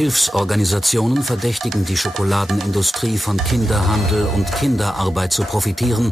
Hilfsorganisationen verdächtigen die Schokoladenindustrie von Kinderhandel und Kinderarbeit zu profitieren.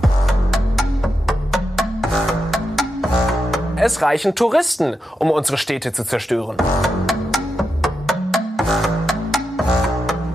Es reichen Touristen, um unsere Städte zu zerstören.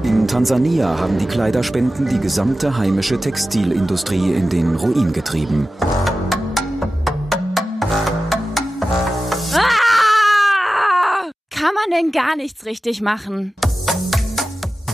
In Tansania haben die Kleiderspenden die gesamte heimische Textilindustrie in den Ruin getrieben. Denn gar nichts richtig machen?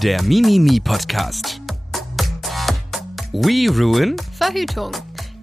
Der Mimimi Podcast. We Ruin Verhütung.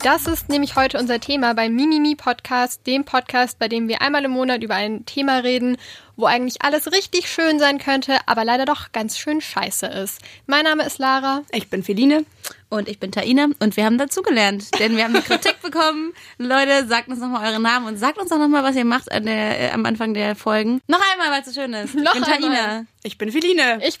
Das ist nämlich heute unser Thema beim Mimimi Podcast, dem Podcast, bei dem wir einmal im Monat über ein Thema reden, wo eigentlich alles richtig schön sein könnte, aber leider doch ganz schön scheiße ist. Mein Name ist Lara. Ich bin Feline. Und ich bin Taina und wir haben dazugelernt, denn wir haben eine Kritik bekommen. Leute, sagt uns nochmal eure Namen und sagt uns auch nochmal, was ihr macht an der, äh, am Anfang der Folgen. Noch einmal, weil es so schön ist. Noch ich bin. Taina. Ich bin Feline. Ich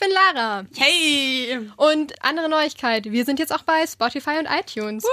bin Lara. Hey! Und andere Neuigkeit, wir sind jetzt auch bei Spotify und iTunes.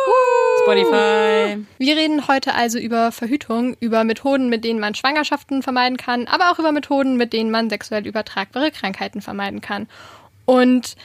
Spotify. Wir reden heute also über Verhütung, über Methoden, mit denen man Schwangerschaften vermeiden kann, aber auch über Methoden, mit denen man sexuell übertragbare Krankheiten vermeiden kann. Und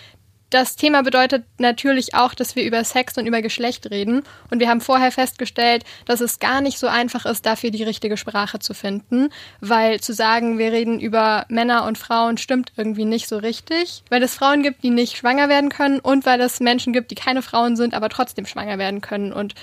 das Thema bedeutet natürlich auch, dass wir über Sex und über Geschlecht reden. Und wir haben vorher festgestellt, dass es gar nicht so einfach ist, dafür die richtige Sprache zu finden. Weil zu sagen, wir reden über Männer und Frauen stimmt irgendwie nicht so richtig. Weil es Frauen gibt, die nicht schwanger werden können und weil es Menschen gibt, die keine Frauen sind, aber trotzdem schwanger werden können. Und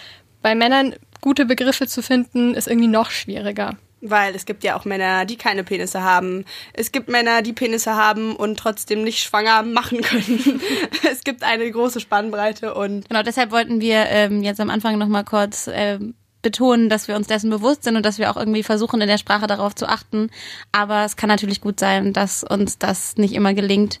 bei Männern gute Begriffe zu finden, ist irgendwie noch schwieriger. Weil es gibt ja auch Männer, die keine Penisse haben. Es gibt Männer, die Penisse haben und trotzdem nicht schwanger machen können. es gibt eine große Spannbreite und Genau, deshalb wollten wir ähm, jetzt am Anfang nochmal kurz ähm, betonen, dass wir uns dessen bewusst sind und dass wir auch irgendwie versuchen, in der Sprache darauf zu achten. Aber es kann natürlich gut sein, dass uns das nicht immer gelingt.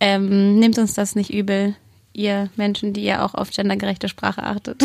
Ähm, nehmt uns das nicht übel, ihr Menschen, die ja auch auf gendergerechte Sprache achtet.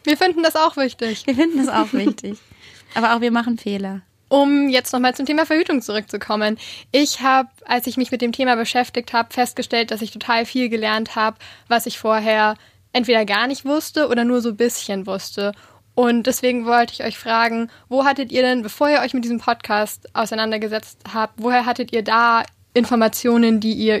Wir finden das auch wichtig. Wir finden das auch wichtig. Aber auch wir machen Fehler. Um jetzt nochmal zum Thema Verhütung zurückzukommen. Ich habe, als ich mich mit dem Thema beschäftigt habe, festgestellt, dass ich total viel gelernt habe, was ich vorher entweder gar nicht wusste oder nur so ein bisschen wusste. Und deswegen wollte ich euch fragen, wo hattet ihr denn, bevor ihr euch mit diesem Podcast auseinandergesetzt habt, woher hattet ihr da Informationen, die ihr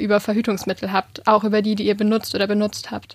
über Verhütungsmittel habt, auch über die, die ihr benutzt oder benutzt habt?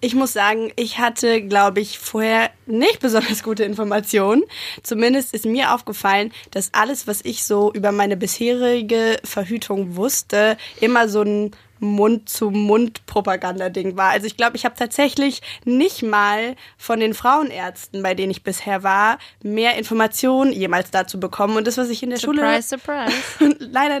Ich muss sagen, ich hatte, glaube ich, vorher nicht besonders gute Informationen. Zumindest ist mir aufgefallen, dass alles, was ich so über meine bisherige Verhütung wusste, immer so ein Mund-zu-Mund-Propaganda-Ding war. Also ich glaube, ich habe tatsächlich nicht mal von den Frauenärzten, bei denen ich bisher war, mehr Informationen jemals dazu bekommen. Und das, was ich in der Surprise, Schule... surprise. Leider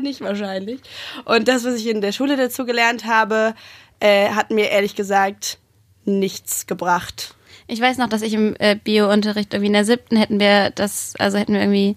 nicht wahrscheinlich. Und das, was ich in der Schule dazu gelernt habe, äh, hat mir ehrlich gesagt nichts gebracht. Ich weiß noch, dass ich im äh, Bio-Unterricht irgendwie in der siebten hätten wir das, also hätten wir irgendwie,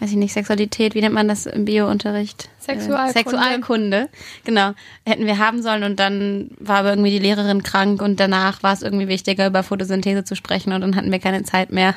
weiß ich nicht, Sexualität, wie nennt man das im Bio-Unterricht? Sexualkunde. Äh, Sexualkunde, genau. Hätten wir haben sollen und dann war aber irgendwie die Lehrerin krank und danach war es irgendwie wichtiger, über Photosynthese zu sprechen und dann hatten wir keine Zeit mehr.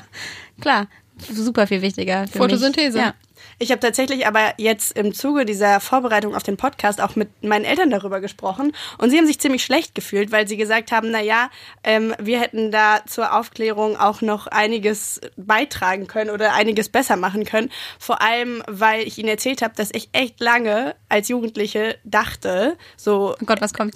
Klar, super viel wichtiger. Für Photosynthese. Mich. Ja. Ich habe tatsächlich aber jetzt im Zuge dieser Vorbereitung auf den Podcast auch mit meinen Eltern darüber gesprochen und sie haben sich ziemlich schlecht gefühlt, weil sie gesagt haben, na ja, ähm, wir hätten da zur Aufklärung auch noch einiges beitragen können oder einiges besser machen können. Vor allem, weil ich ihnen erzählt habe, dass ich echt lange als Jugendliche dachte, so Oh Gott, was kommt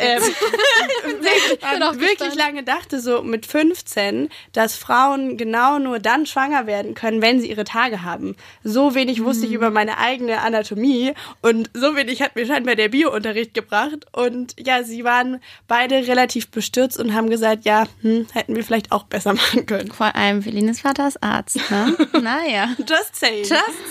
ähm, jetzt? wirklich, wirklich lange dachte, so mit 15, dass Frauen genau nur dann schwanger werden können, wenn sie ihre Tage haben. So wenig wusste ich über meine eigene Anatomie und so wenig hat mir scheinbar der Biounterricht gebracht. Und ja, sie waren beide relativ bestürzt und haben gesagt, ja, hm, hätten wir vielleicht auch besser machen können. Vor allem Felines Vater ist Arzt, ne? naja. Just saying. Just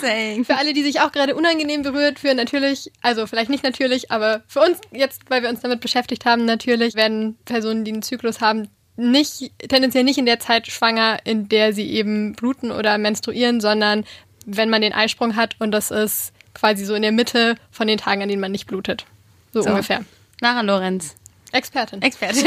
saying. Für alle, die sich auch gerade unangenehm berührt fühlen, natürlich, also vielleicht nicht natürlich, aber für uns jetzt, weil wir uns damit beschäftigt haben, natürlich werden Personen, die einen Zyklus haben, nicht, tendenziell nicht in der Zeit schwanger, in der sie eben bluten oder menstruieren, sondern wenn man den Eisprung hat und das ist quasi so in der Mitte von den Tagen, an denen man nicht blutet. So, So. ungefähr. Lara Lorenz. Expertin. Expertin.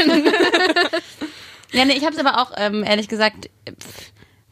ja, nee, ich habe es aber auch ähm, ehrlich gesagt,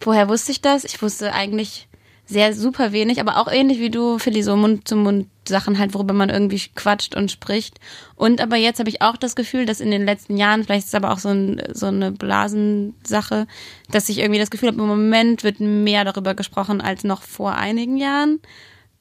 woher wusste ich das? Ich wusste eigentlich sehr super wenig, aber auch ähnlich wie du, Philly, so Mund-zu-Mund-Sachen halt, worüber man irgendwie quatscht und spricht. Und aber jetzt habe ich auch das Gefühl, dass in den letzten Jahren, vielleicht ist es aber auch so, ein, so eine Blasensache, dass ich irgendwie das Gefühl habe, im Moment wird mehr darüber gesprochen als noch vor einigen Jahren.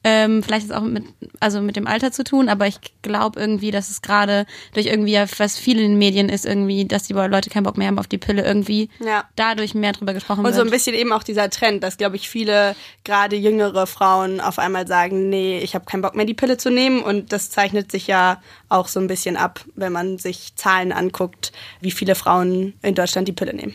Ähm, vielleicht ist es auch mit, also mit dem Alter zu tun, aber ich glaube irgendwie, dass es gerade durch irgendwie, was viel in den Medien ist, irgendwie, dass die Leute keinen Bock mehr haben auf die Pille, irgendwie Ja. dadurch mehr drüber gesprochen Und wird. so ein bisschen eben auch dieser Trend, dass, glaube ich, viele, gerade jüngere Frauen auf einmal sagen, nee, ich habe keinen Bock mehr, die Pille zu nehmen. Und das zeichnet sich ja auch so ein bisschen ab, wenn man sich Zahlen anguckt, wie viele Frauen in Deutschland die Pille nehmen.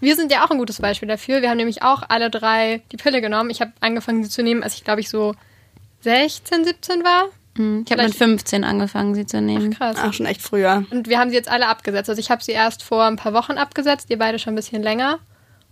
Wir sind ja auch ein gutes Beispiel dafür. Wir haben nämlich auch alle drei die Pille genommen. Ich habe angefangen, sie zu nehmen, als ich, glaube ich, so 16, 17 war. Mhm. ich habe mit vielleicht- 15 angefangen, sie zu nehmen. Krass. Auch schon echt früher. Und wir haben sie jetzt alle abgesetzt. Also ich habe sie erst vor ein paar Wochen abgesetzt, ihr beide schon ein bisschen länger.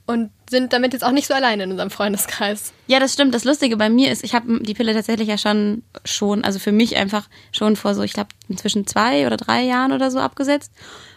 Und sind damit jetzt auch nicht so alleine in unserem Freundeskreis. Ja, das stimmt. Das Lustige bei mir ist, ich habe die Pille tatsächlich ja schon, schon, also für mich einfach schon vor so, ich glaube, inzwischen zwei oder drei Jahren oder so abgesetzt.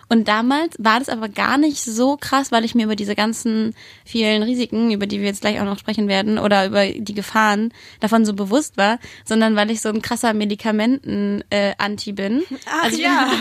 Und damals war das aber gar nicht so krass, weil ich mir über diese ganzen vielen Risiken, über die wir jetzt gleich auch noch sprechen werden, oder über die Gefahren davon so bewusst war, sondern weil ich so ein krasser Medikamenten-Anti bin. also ich ja.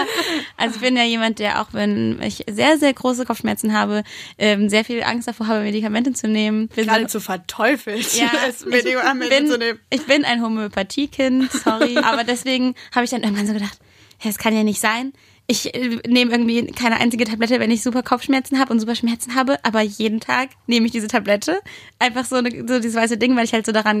also ich bin ja jemand, der auch wenn ich sehr, sehr große Kopfschmerzen habe, ähm, sehr viel Angst davor habe, Medikamente zu nehmen. Bin so- Geradezu verteufelt, ja, es Medikamente ich, zu bin, nehmen. ich bin ein Homöopathiekind, sorry. aber deswegen habe ich dann irgendwann so gedacht, das kann ja nicht sein. Ich äh, nehme irgendwie keine einzige Tablette, wenn ich super Kopfschmerzen habe und super Schmerzen habe, aber jeden Tag nehme ich diese Tablette. Einfach so, eine, so dieses weiße Ding, weil ich halt so daran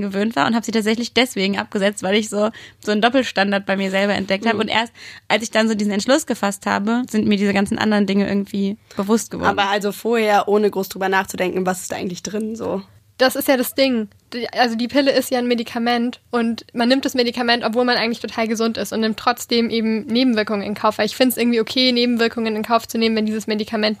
gewöhnt war und habe sie tatsächlich deswegen abgesetzt, weil ich so, so einen Doppelstandard bei mir selber entdeckt Mhm. habe. Und erst als ich dann so diesen Entschluss gefasst habe, sind mir diese ganzen anderen Dinge irgendwie bewusst geworden. Aber also vorher, ohne groß drüber nachzudenken, was ist da eigentlich drin, so. Das ist ja das Ding. Also die Pille ist ja ein Medikament und man nimmt das Medikament, obwohl man eigentlich total gesund ist und nimmt trotzdem eben Nebenwirkungen in Kauf. Weil ich finde es irgendwie okay, Nebenwirkungen in Kauf zu nehmen, wenn dieses Medikament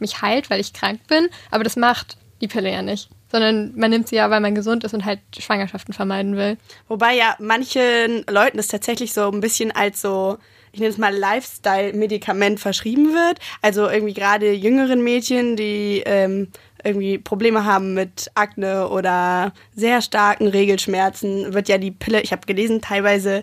mich heilt, weil ich krank bin. Aber das macht die Pille ja nicht. Sondern man nimmt sie ja, weil man gesund ist und halt Schwangerschaften vermeiden will. Wobei ja manchen Leuten es tatsächlich so ein bisschen als so, ich nenne es mal Lifestyle-Medikament verschrieben wird. Also irgendwie gerade jüngeren Mädchen, die ähm, irgendwie Probleme haben mit Akne oder sehr starken Regelschmerzen, wird ja die Pille, ich habe gelesen, teilweise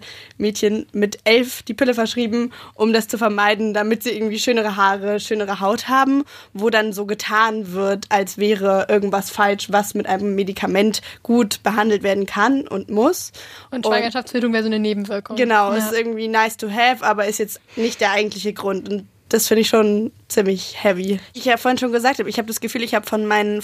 Mädchen mit elf die Pille verschrieben, um das zu vermeiden, damit sie irgendwie schönere Haare, schönere Haut haben, wo dann so getan wird, als wäre irgendwas falsch, was mit einem Medikament gut behandelt werden kann und muss. Und Schwangerschaftsbildung wäre so eine Nebenwirkung. Genau, Ja. ist irgendwie nice to have, aber ist jetzt nicht der eigentliche Grund. Und das finde ich schon ziemlich heavy. Ich ja vorhin schon gesagt habe, ich habe das Gefühl, ich habe von meinen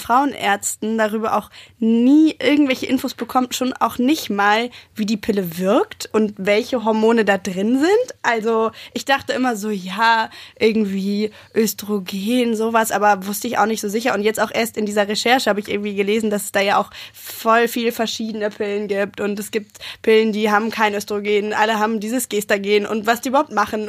Frauenärzten darüber auch nie irgendwelche Infos bekommen, schon auch nicht mal, wie die Pille wirkt und welche Hormone da drin sind. Also ich dachte immer so, ja, irgendwie Östrogen, sowas, aber wusste ich auch nicht so sicher. Und jetzt auch erst in dieser Recherche habe ich irgendwie gelesen, dass es da ja auch voll viel verschiedene Pillen gibt und es gibt Pillen, die haben kein Östrogen, alle haben dieses Gestagen und was die überhaupt machen.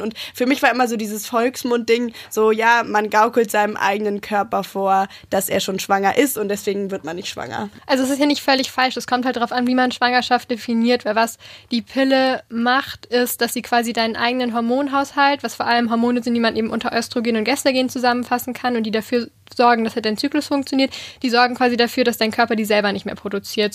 Und für mich war immer so dieses Volksmundding, so ja, man gaukelt seinem eigenen Körper vor, dass er schon schwanger ist und deswegen wird man nicht schwanger. Also es ist ja nicht völlig falsch. Es kommt halt darauf an, wie man Schwangerschaft definiert. Weil was die Pille macht, ist, dass sie quasi deinen eigenen Hormonhaushalt, was vor allem Hormone sind, die man eben unter Östrogen und Gestagen zusammenfassen kann und die dafür sorgen, dass halt dein Zyklus funktioniert, die sorgen quasi dafür, dass dein Körper die selber nicht mehr produziert,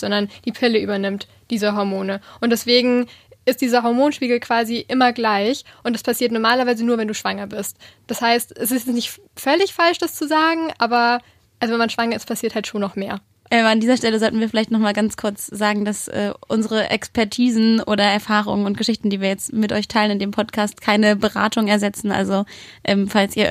sondern die Pille übernimmt diese Hormone. Und deswegen ist dieser Hormonspiegel quasi immer gleich und das passiert normalerweise nur, wenn du schwanger bist. Das heißt, es ist nicht völlig falsch, das zu sagen, aber also wenn man schwanger ist, passiert halt schon noch mehr. Ähm, an dieser Stelle sollten wir vielleicht noch mal ganz kurz sagen, dass äh, unsere Expertisen oder Erfahrungen und Geschichten, die wir jetzt mit euch teilen in dem Podcast, keine Beratung ersetzen. Also ähm, falls ihr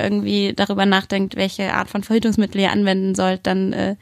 irgendwie darüber nachdenkt, welche Art von Verhütungsmittel ihr anwenden sollt, dann äh,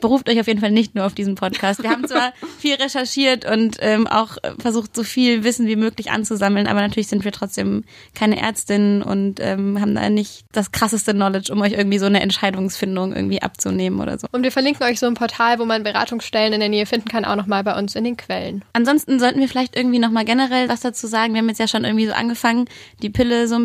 beruft euch auf jeden Fall nicht nur auf diesen Podcast. Wir haben zwar viel recherchiert und ähm, auch versucht, so viel Wissen wie möglich anzusammeln, aber natürlich sind wir trotzdem keine Ärztinnen und ähm, haben da nicht das krasseste Knowledge, um euch irgendwie so eine Entscheidungsfindung irgendwie abzunehmen oder so. Und wir verlinken euch so ein Portal, wo man Beratungsstellen in der Nähe finden kann, auch nochmal bei uns in den Quellen. Ansonsten sollten wir vielleicht irgendwie nochmal generell was dazu sagen. Wir haben jetzt ja schon irgendwie so angefangen, die Pille so ein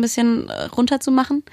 bisschen äh, runterzumachen.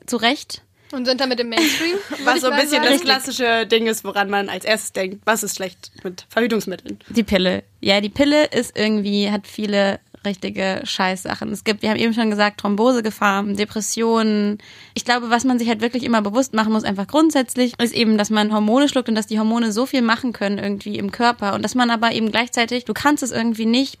Zu Recht. Und sind damit im Mainstream. Was so ein bisschen das Richtig. klassische Ding ist, woran man als erstes denkt, was ist schlecht mit Verhütungsmitteln. Die Pille. Ja, die Pille ist irgendwie, hat viele richtige Scheißsachen. Es gibt, wir haben eben schon gesagt, Thrombosegefahr, Depressionen. Ich glaube, was man sich halt wirklich immer bewusst machen muss, einfach grundsätzlich, ist eben, dass man Hormone schluckt und dass die Hormone so viel machen können irgendwie im Körper und dass man aber eben gleichzeitig, du kannst es irgendwie nicht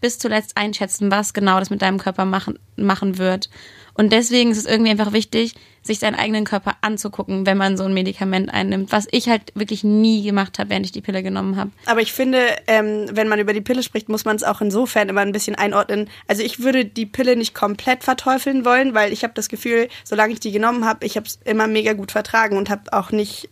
bis zuletzt einschätzen, was genau das mit deinem Körper machen, machen wird. Und deswegen ist es irgendwie einfach wichtig, sich seinen eigenen Körper anzugucken, wenn man so ein Medikament einnimmt, was ich halt wirklich nie gemacht habe, während ich die Pille genommen habe. Aber ich finde, ähm, wenn man über die Pille spricht, muss man es auch insofern immer ein bisschen einordnen. Also ich würde die Pille nicht komplett verteufeln wollen, weil ich habe das Gefühl, solange ich die genommen habe, ich habe es immer mega gut vertragen und habe auch nicht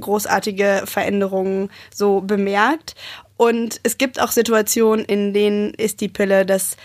großartige Veränderungen so bemerkt. Und es gibt auch Situationen, in denen ist die Pille das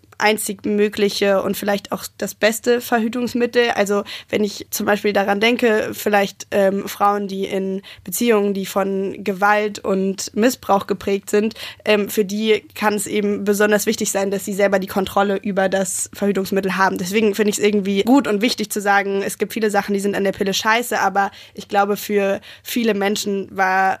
einzig mögliche und vielleicht auch das beste Verhütungsmittel. Also wenn ich zum Beispiel daran denke, vielleicht ähm, Frauen, die in Beziehungen, die von Gewalt und Missbrauch geprägt sind, ähm, für die kann es eben besonders wichtig sein, dass sie selber die Kontrolle über das Verhütungsmittel haben. Deswegen finde ich es irgendwie gut und wichtig zu sagen, es gibt viele Sachen, die sind an der Pille scheiße, aber ich glaube, für viele Menschen war,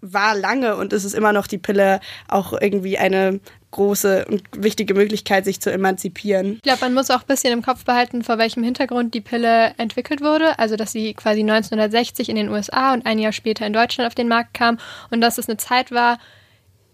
war lange und ist es immer noch die Pille auch irgendwie eine große und wichtige Möglichkeit, sich zu emanzipieren. Ich glaube, man muss auch ein bisschen im Kopf behalten, vor welchem Hintergrund die Pille entwickelt wurde. Also, dass sie quasi 1960 in den USA und ein Jahr später in Deutschland auf den Markt kam und dass es eine Zeit war,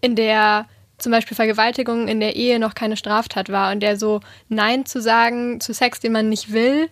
in der zum Beispiel Vergewaltigung in der Ehe noch keine Straftat war und der so Nein zu sagen zu Sex, den man nicht will,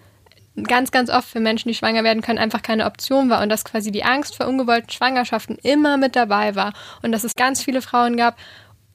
ganz, ganz oft für Menschen, die schwanger werden können, einfach keine Option war und dass quasi die Angst vor ungewollten Schwangerschaften immer mit dabei war und dass es ganz viele Frauen gab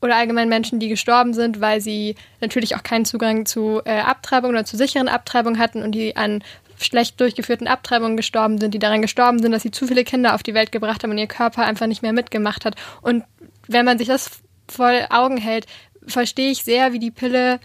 oder allgemein Menschen, die gestorben sind, weil sie natürlich auch keinen Zugang zu äh, Abtreibung oder zu sicheren Abtreibung hatten und die an schlecht durchgeführten Abtreibungen gestorben sind, die daran gestorben sind, dass sie zu viele Kinder auf die Welt gebracht haben und ihr Körper einfach nicht mehr mitgemacht hat. Und wenn man sich das vor Augen hält, verstehe ich sehr, wie die Pille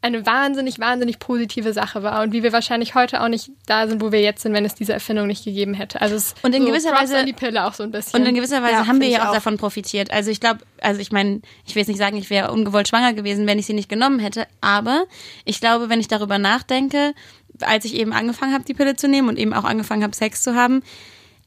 eine wahnsinnig, wahnsinnig positive Sache war und wie wir wahrscheinlich heute auch nicht da sind, wo wir jetzt sind, wenn es diese Erfindung nicht gegeben hätte. Also es und in so gewisser Weise die Pille auch so ein bisschen. Und in gewisser Weise Ja, haben wir ja auch, auch. davon profitiert. Also ich glaube, also ich meine, ich will jetzt nicht sagen, ich wäre ungewollt schwanger gewesen, wenn ich sie nicht genommen hätte, aber ich glaube, wenn ich darüber nachdenke, als ich eben angefangen habe, die Pille zu nehmen und eben auch angefangen habe, Sex zu haben,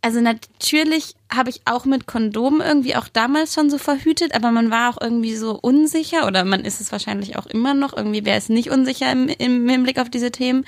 also natürlich habe ich auch mit Kondomen irgendwie auch damals schon so verhütet, aber man war auch irgendwie so unsicher oder man ist es wahrscheinlich auch immer noch. Irgendwie wäre es nicht unsicher im, im Hinblick auf diese Themen.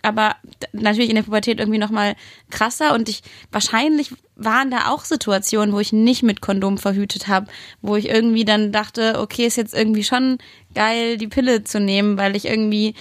Aber natürlich in der Pubertät irgendwie noch mal krasser und ich wahrscheinlich waren da auch Situationen, wo ich nicht mit Kondom verhütet habe, wo ich irgendwie dann dachte, okay, ist jetzt irgendwie schon geil, die Pille zu nehmen, weil ich irgendwie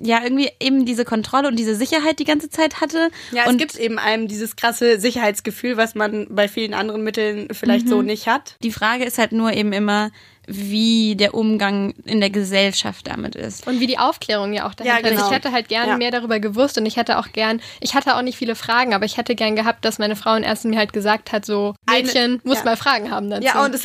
ja irgendwie eben diese Kontrolle und diese Sicherheit die ganze Zeit hatte. Ja, es und gibt eben einem dieses krasse Sicherheitsgefühl, was man bei vielen anderen Mitteln vielleicht so nicht hat. Die Frage ist halt nur eben immer, wie der Umgang in der Gesellschaft damit ist. Und wie die Aufklärung ja auch dahinter Ja, genau. ist. Ich hätte halt gern Ja. mehr darüber gewusst und ich hätte auch gern, ich hatte auch nicht viele Fragen, aber ich hätte gern gehabt, dass meine Frau in ersten mir halt gesagt hat, so, Eine- Mädchen, muss ja. mal Fragen haben dazu. Ja, und es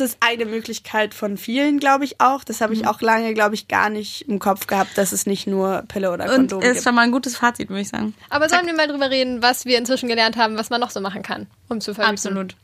ist eine Möglichkeit von vielen, glaube ich auch. Das habe ich auch lange, glaube ich, gar nicht im Kopf gehabt, dass es nicht nur Pille oder Und Kondom ist gibt. schon mal ein gutes Fazit, würde ich sagen. aber sollen wir mal drüber reden, was wir inzwischen gelernt haben, was man noch so machen kann, um zu verhüten? Absolut.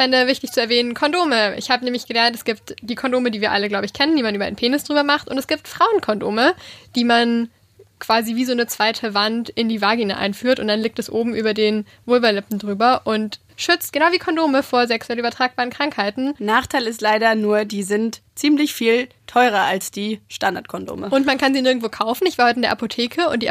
Ich fände wichtig zu erwähnen, Kondome. Ich habe nämlich gelernt, es gibt die Kondome, die wir alle, glaube ich, kennen, die man über einen Penis drüber macht. Und es gibt Frauenkondome, die man quasi wie so eine zweite Wand in die Vagina einführt und dann liegt es oben über den Vulvalippen drüber und schützt, genau wie Kondome, vor sexuell übertragbaren Krankheiten. Nachteil ist leider nur, die sind ziemlich viel teurer als die Standardkondome. Und man kann sie nirgendwo kaufen. Ich war heute in der Apotheke und die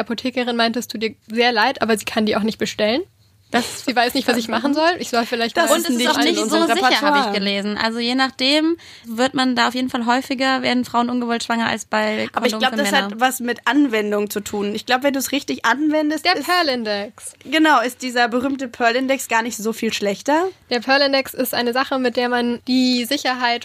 Apothekerin meinte, es tut dir sehr leid, aber sie kann die auch nicht bestellen. Das Sie weiß nicht, was ich machen soll. Ich soll vielleicht Das und ist es ist nicht auch nicht so sicher, habe ich gelesen. Also je nachdem wird man da auf jeden Fall häufiger, werden Frauen ungewollt schwanger als bei Kondom Aber ich glaube, das Männer. hat was mit Anwendung zu tun. Ich glaube, wenn du es richtig anwendest, der ist, Pearl-Index. genau, ist dieser berühmte Pearl-Index gar nicht so viel schlechter. Der Pearl-Index ist eine Sache, mit der man die Sicherheit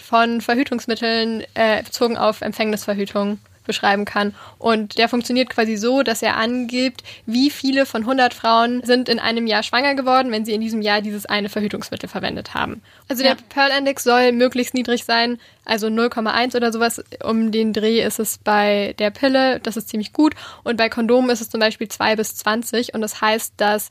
von Verhütungsmitteln äh, bezogen auf Empfängnisverhütung beschreiben kann. Und der funktioniert quasi so, dass er angibt, wie viele von 100 Frauen sind in einem Jahr schwanger geworden, wenn sie in diesem Jahr dieses eine Verhütungsmittel verwendet haben. Also Ja. der Pearl-Index soll möglichst niedrig sein, also 0,1 oder sowas. Um den Dreh ist es bei der Pille, das ist ziemlich gut. Und bei Kondomen ist es zum Beispiel 2 bis 20. Und das heißt, dass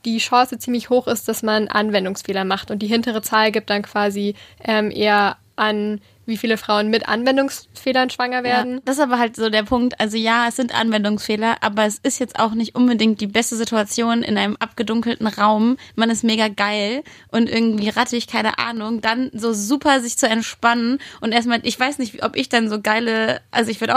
die Chance ziemlich hoch ist, dass man Anwendungsfehler macht. Und die hintere Zahl gibt dann quasi ähm, eher an, wie viele Frauen mit Anwendungsfehlern schwanger werden. Ja, das ist aber halt so der Punkt. Also ja, es sind Anwendungsfehler, aber es ist jetzt auch nicht unbedingt die beste Situation in einem abgedunkelten Raum. Man ist mega geil und irgendwie rattig, keine Ahnung. Dann so super sich zu entspannen und erstmal, ich weiß nicht, ob ich dann so geile, also ich würde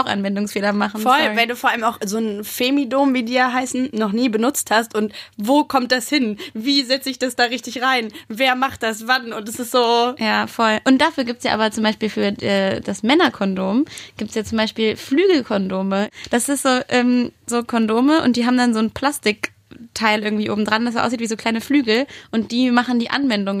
auch Anwendungsfehler machen. Voll, sorry. weil du vor allem auch so ein Femidom, wie die ja heißen, noch nie benutzt hast. Und wo kommt das hin? Wie setze ich das da richtig rein? Wer macht das wann? Und es ist so. Ja, voll. Und dafür gibt's ja aber zum Beispiel für für äh, das Männerkondom gibt es ja zum Beispiel Flügelkondome. Das ist so, ähm, so Kondome und die haben dann so ein Plastikteil irgendwie oben dran, das aussieht wie so kleine Flügel und die machen die Anwendung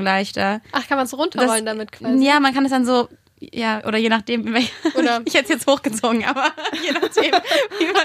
leichter. Ach, kann man es runterrollen Das- damit quasi? Ja, man kann es dann so, ja, oder je nachdem, in welch- Oder- ich hätte es jetzt hochgezogen, aber je nachdem, wie man,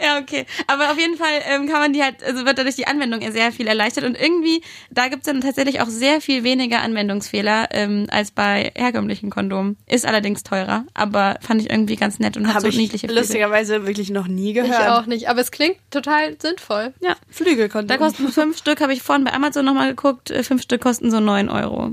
ja, okay. Aber auf jeden Fall ähm, kann man die halt, also wird dadurch die Anwendung sehr viel erleichtert und irgendwie, da gibt's dann tatsächlich auch sehr viel weniger Anwendungsfehler ähm, als bei herkömmlichen Kondomen. Ist allerdings teurer, aber fand ich irgendwie ganz nett und hat Habe so ich niedliche Flügel. lustigerweise wirklich noch nie Ich gehört. auch nicht, aber es klingt total sinnvoll. Ja, Flügelkondom. da kosten fünf Stück, habe ich vorhin bei Amazon nochmal geguckt, äh, fünf Stück kosten so neun Euro.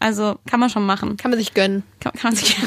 Also kann man schon machen. Kann man sich gönnen. Kann, kann man sich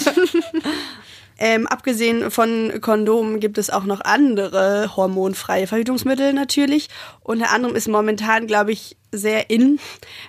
Ähm, abgesehen von Kondomen gibt es auch noch andere hormonfreie Verhütungsmittel natürlich. Unter anderem ist momentan, glaube ich, sehr in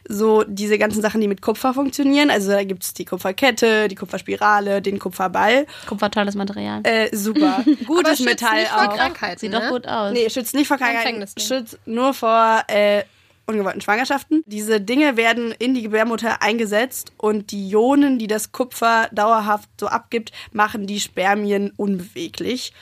so diese ganzen Sachen, die mit Kupfer funktionieren. Also da gibt's die Kupferkette, die Kupferspirale, den Kupferball. Kupfer tolles Material. Äh, super. Aber Gutes schützt Metall nicht vor auch. Krankheiten, Sieht ne? doch gut aus. Nee, schützt nicht vor Krankheiten, schützt nur vor äh, ungewollten Schwangerschaften. Diese Dinge werden in die Gebärmutter eingesetzt und die Ionen, die das Kupfer dauerhaft so abgibt, machen die Spermien unbeweglich.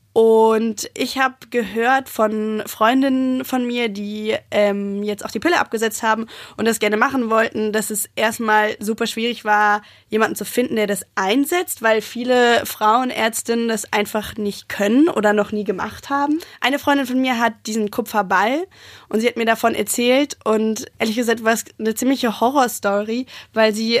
Und ich habe gehört von Freundinnen von mir, die ähm, jetzt auch die Pille abgesetzt haben und das gerne machen wollten, dass es erstmal super schwierig war, jemanden zu finden, der das einsetzt, weil viele Frauenärztinnen das einfach nicht können oder noch nie gemacht haben. Eine Freundin von mir hat diesen Kupferball und sie hat mir davon erzählt und ehrlich gesagt war es eine ziemliche Horrorstory, weil sie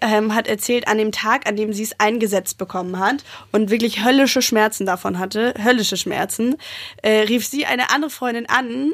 ähm, hat erzählt, an dem Tag, an dem sie es eingesetzt bekommen hat und wirklich höllische Schmerzen davon hatte, höllische Schmerzen, äh, rief sie eine andere Freundin an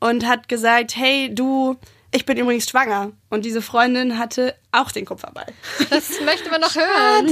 und hat gesagt, hey du, ich bin übrigens schwanger. Und diese Freundin hatte auch den Kupferball. Das möchte man noch hören.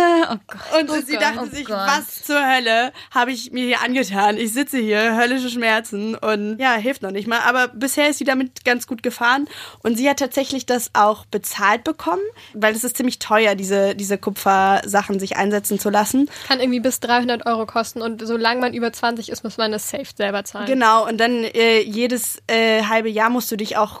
Oh Gott. Und sie Gott, dachte oh sich, Gott. was zur Hölle habe ich mir hier angetan? Ich sitze hier, höllische Schmerzen und ja, hilft noch nicht mal. Aber bisher ist sie damit ganz gut gefahren und sie hat tatsächlich das auch bezahlt bekommen, weil es ist ziemlich teuer, diese, diese Kupfersachen sich einsetzen zu lassen. Kann irgendwie bis 300 Euro kosten und solange man über 20 ist, muss man das safe selber zahlen. Genau, und dann äh, jedes äh, halbe Jahr musst du dich auch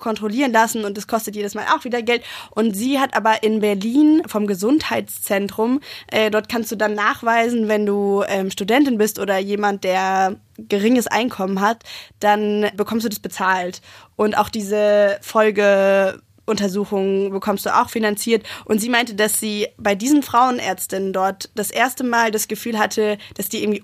kontrollieren lassen und das kostet jedes Mal auch wieder Geld. Und sie hat aber in Berlin vom Gesundheitszentrum, äh, dort kannst du dann nachweisen, wenn du ähm, Studentin bist oder jemand, der geringes Einkommen hat, dann bekommst du das bezahlt. Und auch diese Folge Untersuchungen bekommst du auch finanziert. Und sie meinte, dass sie bei diesen Frauenärztinnen dort das erste Mal das Gefühl hatte, dass die irgendwie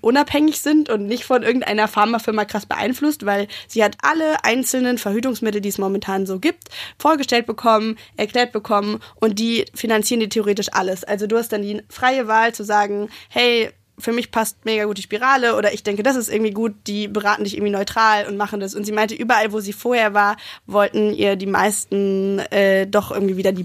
unabhängig sind und nicht von irgendeiner Pharmafirma krass beeinflusst, weil sie hat alle einzelnen Verhütungsmittel, die es momentan so gibt, vorgestellt bekommen, erklärt bekommen und die finanzieren dir theoretisch alles. Also du hast dann die freie Wahl zu sagen, hey, für mich passt mega gut die Spirale oder ich denke, das ist irgendwie gut, die beraten dich irgendwie neutral und machen das. Und sie meinte, überall, wo sie vorher war, wollten ihr die meisten äh, doch irgendwie wieder die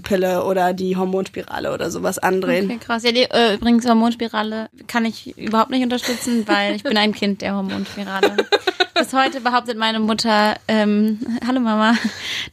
Pille oder die Hormonspirale oder sowas andrehen. Okay, krass. Ja, die, äh, übrigens Hormonspirale kann ich überhaupt nicht unterstützen, weil ich bin ein Kind der Hormonspirale. Bis heute behauptet meine Mutter, ähm, hallo Mama,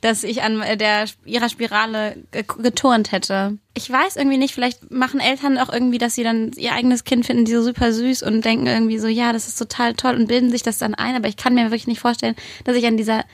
dass ich an der ihrer Spirale ge- geturnt hätte. Ich weiß irgendwie nicht, vielleicht machen Eltern auch irgendwie, dass sie dann ihr eigenes Kind finden, die so super süß und denken irgendwie so, ja, das ist total toll und bilden sich das dann ein, aber ich kann mir wirklich nicht vorstellen, dass ich an dieser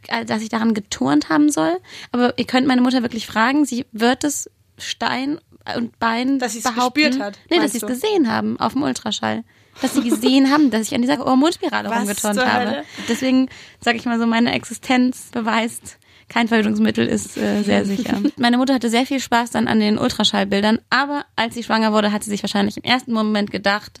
äh, dass ich daran geturnt haben soll. Aber ihr könnt meine Mutter wirklich fragen, sie wird es Stein und Bein Dass sie's behaupten. gespürt hat, Nee, dass sie es gesehen haben auf dem Ultraschall. Dass sie gesehen haben, dass ich an dieser Hormonspirale Was rumgeturnt habe. Deswegen sage ich mal so, meine Existenz beweist, kein Verhütungsmittel ist äh, sehr sicher. Meine Mutter hatte sehr viel Spaß dann an den Ultraschallbildern, aber als sie schwanger wurde, hat sie sich wahrscheinlich im ersten Moment gedacht,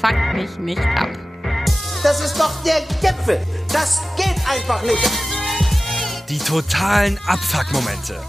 fuck mich nicht ab. Das ist doch der Gipfel. Das geht einfach nicht. Die totalen Abfuck-Momente.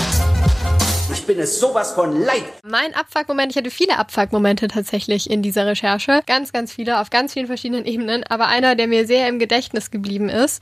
Ich bin es sowas von leid. Mein Abfuck-Moment, ich hatte viele Abfuck-Momente tatsächlich in dieser Recherche. Ganz, ganz viele, auf ganz vielen verschiedenen Ebenen. Aber einer, der mir sehr im Gedächtnis geblieben ist,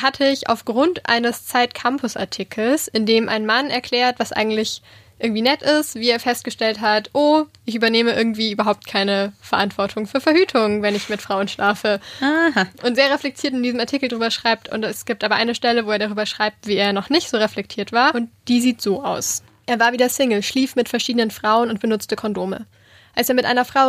hatte ich aufgrund eines Zeit-Campus-Artikels, in dem ein Mann erklärt, was eigentlich irgendwie nett ist, wie er festgestellt hat, oh, ich übernehme irgendwie überhaupt keine Verantwortung für Verhütung, wenn ich mit Frauen schlafe. Aha. Und sehr reflektiert in diesem Artikel drüber schreibt. Und es gibt aber eine Stelle, wo er darüber schreibt, wie er noch nicht so reflektiert war. Und die sieht so aus. Er war wieder Single, schlief mit verschiedenen Frauen und benutzte Kondome. Als er mit einer Frau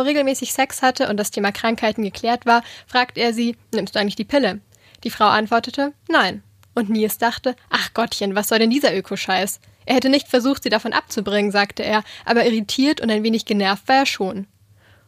regelmäßig Sex hatte und das Thema Krankheiten geklärt war, fragte er sie, nimmst du eigentlich die Pille? Die Frau antwortete, nein. Und Nies dachte, ach Gottchen, was soll denn dieser Ökoscheiß? Er hätte nicht versucht, sie davon abzubringen, sagte er, aber irritiert und ein wenig genervt war er schon.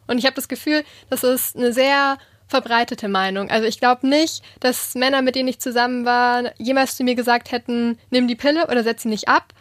Und ich habe das Gefühl, das ist eine sehr verbreitete Meinung. Also ich glaube nicht, dass Männer, mit denen ich zusammen war, jemals zu mir gesagt hätten, nimm die Pille oder setz sie nicht ab.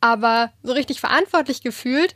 Aber so richtig verantwortlich gefühlt,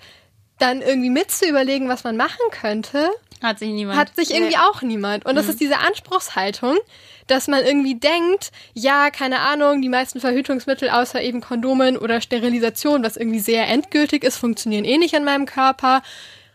dann irgendwie mitzuüberlegen, was man machen könnte, Hat sich niemand. hat sich irgendwie auch niemand. Und das ist diese Anspruchshaltung, dass man irgendwie denkt, ja, keine Ahnung, die meisten Verhütungsmittel außer eben Kondomen oder Sterilisation, was irgendwie sehr endgültig ist, funktionieren eh nicht in meinem Körper.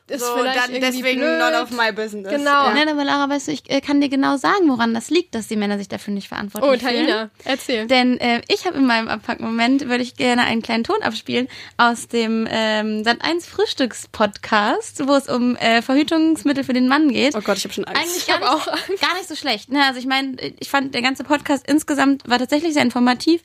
Ist So, vielleicht dann irgendwie deswegen blöd. not of my business. Genau. Ja. Nein, aber Lara, weißt du, ich äh, kann dir genau sagen, woran das liegt, dass die Männer sich dafür nicht verantwortlich Oh, fühlen. Taina, erzähl. Denn äh, ich habe in meinem Abfuck-Moment, würde ich gerne einen kleinen Ton abspielen aus dem ähm, Sat1 Frühstückspodcast, wo es um äh, Verhütungsmittel für den Mann geht. Oh Gott, ich habe schon Angst. Eigentlich Ich gar nicht, gar nicht so schlecht. Ne? Also ich meine, ich fand, der ganze Podcast insgesamt war tatsächlich sehr informativ.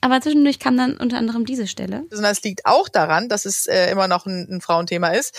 Aber zwischendurch kam dann unter anderem diese Stelle. Und das liegt auch daran, dass es äh, immer noch ein, ein Frauenthema ist,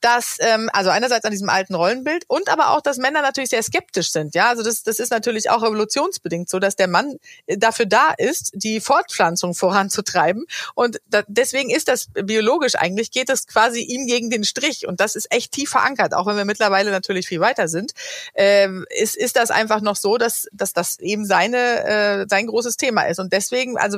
dass ähm, also einerseits an diesem alten Rollenbild und aber auch, dass Männer natürlich sehr skeptisch sind. Ja, also das, das ist natürlich auch evolutionsbedingt so, dass der Mann äh, dafür da ist, die Fortpflanzung voranzutreiben und da, deswegen ist das biologisch eigentlich geht es quasi ihm gegen den Strich und das ist echt tief verankert, auch wenn wir mittlerweile natürlich viel weiter sind. Ähm, ist ist das einfach noch so, dass dass das eben seine äh, sein großes Thema ist und deswegen also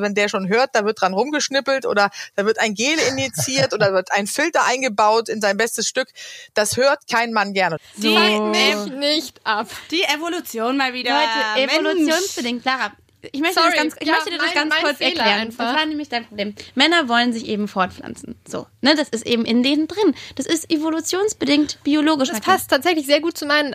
wenn der schon hört, da wird dran rumgeschnippelt oder da wird ein Gel injiziert oder wird ein Filter eingebaut in sein bestes Stück, das hört kein Mann gerne. Die, Mich nicht ab. die Evolution mal wieder. Leute, Mensch. evolutionsbedingt, Lara. Ich möchte, Sorry, das ganz, ich ja, möchte dir das mein- ganz mein kurz Fehler erklären. einfach. Das war nämlich dein Problem. Männer wollen sich eben fortpflanzen. So, ne, das ist eben in denen drin. Das ist evolutionsbedingt biologisch. Das passt tatsächlich sehr gut zu meinen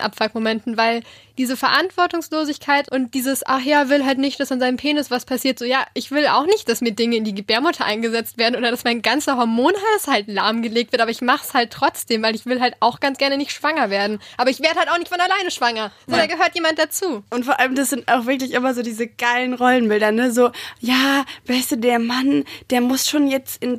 Abfuckmomenten, weil diese Verantwortungslosigkeit und dieses, ach ja, will halt nicht, dass an seinem Penis was passiert. So, ja, ich will auch nicht, dass mir Dinge in die Gebärmutter eingesetzt werden oder dass mein ganzer Hormonhaushalt lahmgelegt wird, aber ich mach's halt trotzdem, weil ich will halt auch ganz gerne nicht schwanger werden. Aber ich werde halt auch nicht von alleine schwanger. So, da gehört jemand dazu. Und vor allem, das sind auch wirklich immer so diese geilen Rollenbilder, ne? So, ja, weißt du, der Mann, der muss schon jetzt in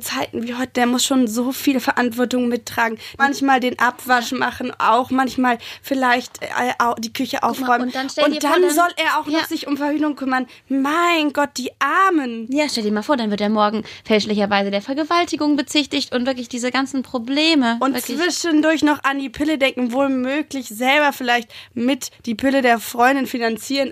Zeiten wie heute, der muss schon so viel Verantwortung mittragen. Manchmal den Abwasch machen, auch manchmal vielleicht äh, die Küche aufräumen. und dann stell dir vor, dann dann- soll er auch Ja. noch sich um Verhütung kümmern. Mein Gott, die Armen. Ja, stell dir mal vor, dann wird er morgen fälschlicherweise der Vergewaltigung bezichtigt und wirklich diese ganzen Probleme. Und wirklich. zwischendurch noch an die Pille denken, womöglich selber vielleicht mit die Pille der Freundin finanzieren.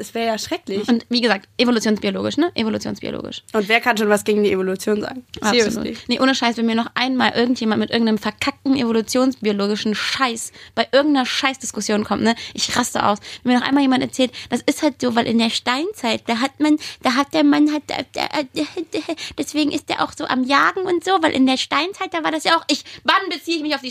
Es wäre ja schrecklich. Und wie gesagt, evolutionsbiologisch, ne? Evolutionsbiologisch. Und wer kann schon was gegen die Evolution sagen? Seriously. Absolut. Nee, ohne Scheiß, wenn mir noch einmal irgendjemand mit irgendeinem verkackten evolutionsbiologischen Scheiß bei irgendeiner Scheißdiskussion kommt, ne, ich raste aus. Wenn mir noch einmal jemand erzählt, das ist halt so, weil in der Steinzeit, da hat man, da hat der Mann hat, der, der, der, deswegen ist der auch so am Jagen und so, weil in der Steinzeit, da war das ja auch, ich, wann beziehe ich mich auf die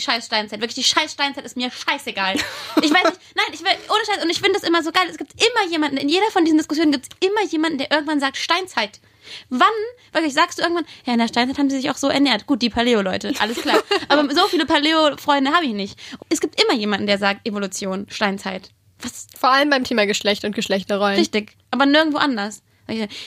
scheiß Steinzeit? Wirklich, die scheiß Steinzeit ist mir scheißegal. Ich weiß nicht, nein, ich will, ohne Scheiß, und ich finde das immer so geil, es gibt immer jemanden, in jeder von diesen Diskussionen gibt es immer jemanden, der irgendwann sagt Steinzeit. Wann, wirklich, sagst du irgendwann, ja, in der Steinzeit haben sie sich auch so ernährt. Gut, die Paleo-Leute, alles klar. Aber so viele Paleo-Freunde habe ich nicht. Es gibt immer jemanden, der sagt Evolution, Steinzeit. Was? Vor allem beim Thema Geschlecht und Geschlechterrollen. Richtig. Aber nirgendwo anders.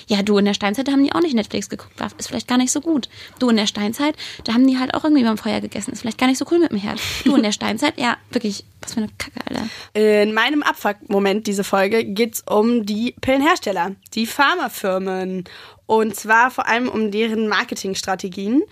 Ja, du, in der Steinzeit, da haben die auch nicht Netflix geguckt. War, ist vielleicht gar nicht so gut. Du, in der Steinzeit, da haben die halt auch irgendwie beim Feuer gegessen. Ist vielleicht gar nicht so cool mit dem Herd. Du, in der Steinzeit, ja, wirklich, was für eine Kacke, Alter. In meinem Abfuck-Moment diese Folge geht's um die Pillenhersteller, die Pharmafirmen. Und zwar vor allem um deren Marketingstrategien.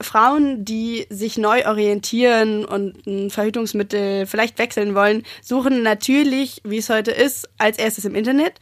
Frauen, die sich neu orientieren und ein Verhütungsmittel vielleicht wechseln wollen, suchen natürlich, wie es heute ist, als erstes im Internet.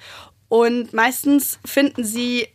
Und meistens finden sie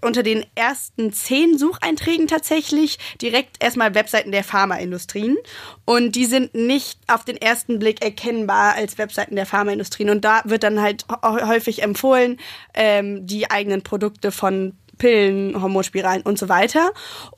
unter den ersten zehn Sucheinträgen tatsächlich direkt erstmal Webseiten der Pharmaindustrien. Und die sind nicht auf den ersten Blick erkennbar als Webseiten der Pharmaindustrien. Und da wird dann halt hä- häufig empfohlen, ähm, die eigenen Produkte von Pillen, Hormonspiralen und so weiter.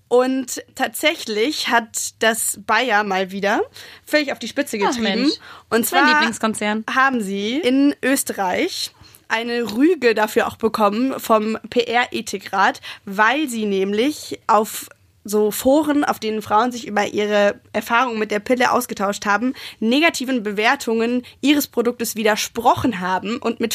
Und tatsächlich hat das Bayer mal wieder völlig auf die Spitze Ach, getrieben. Mensch. und zwar Lieblingskonzern. haben sie in Österreich eine Rüge dafür auch bekommen vom PR-Ethikrat, weil sie nämlich auf so Foren, auf denen Frauen sich über ihre Erfahrungen mit der Pille ausgetauscht haben, negativen Bewertungen ihres Produktes widersprochen haben und mit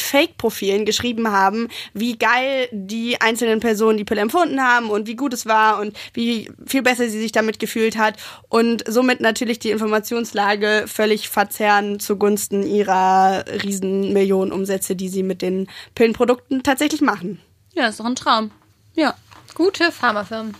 Fake-Profilen geschrieben haben, wie geil die einzelnen Personen die Pille empfunden haben und wie gut es war und wie viel besser sie sich damit gefühlt hat und somit natürlich die Informationslage völlig verzerren zugunsten ihrer riesen Millionenumsätze, die sie mit den Pillenprodukten tatsächlich machen. Ja, ist doch ein Traum. Ja. Gute Pharmafirmen.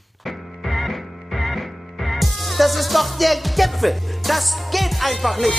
Das ist doch der Gipfel. Das geht einfach nicht.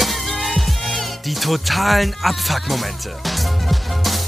Die totalen Abfuck-Momente.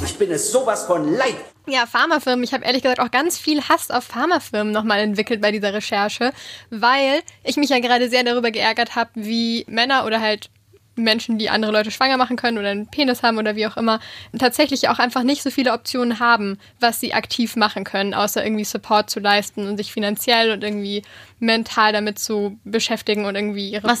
Ich bin es sowas von leid. Ja, Pharmafirmen. Ich habe ehrlich gesagt auch ganz viel Hass auf Pharmafirmen nochmal entwickelt bei dieser Recherche, weil ich mich ja gerade sehr darüber geärgert habe, wie Männer oder halt Menschen, die andere Leute schwanger machen können oder einen Penis haben oder wie auch immer, tatsächlich auch einfach nicht so viele Optionen haben, was sie aktiv machen können, außer irgendwie Support zu leisten und sich finanziell und irgendwie mental damit zu beschäftigen und irgendwie ihre Was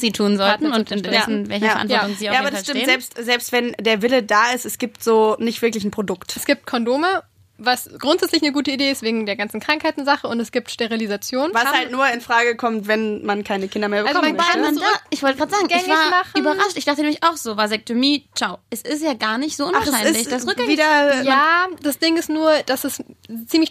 sie tun sollten Partner und zu in unterstützen. dessen, welche Ja. Verantwortung Ja. sie auf Ja, aber das stimmt, stehen. selbst, selbst wenn der Wille da ist, es gibt so nicht wirklich ein Produkt. Es gibt Kondome, was grundsätzlich eine gute Idee ist wegen der ganzen Krankheitensache und es gibt Sterilisation. Was halt nur in Frage kommt, wenn man keine Kinder mehr Also bekommen man kann man da, ich wollte gerade sagen, ich rückgängig war machen. überrascht. Ich dachte nämlich auch so, Vasektomie, ciao. Es ist ja gar nicht so Ach, es unwahrscheinlich, ist das rückgängig wieder Ja, das Ding ist nur, dass es ziemlich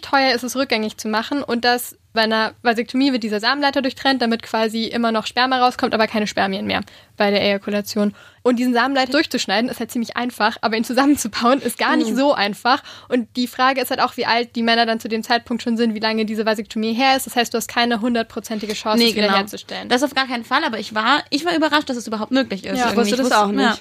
teuer ist, es rückgängig zu machen und dass bei einer Vasektomie wird dieser Samenleiter durchtrennt, damit quasi immer noch Sperma rauskommt, aber keine Spermien mehr bei der Ejakulation. Und diesen Samenleiter durchzuschneiden ist halt ziemlich einfach, aber ihn zusammenzubauen ist gar nicht so einfach. Und die Frage ist halt auch, wie alt die Männer dann zu dem Zeitpunkt schon sind, wie lange diese Vasektomie her ist. Das heißt, du hast keine hundertprozentige Chance, Nee, es genau. wiederherzustellen. Das auf gar keinen Fall, aber ich war, ich war überrascht, dass es überhaupt möglich ist. Ja, Irgendwie. wusste das wusste- auch nicht. Ja,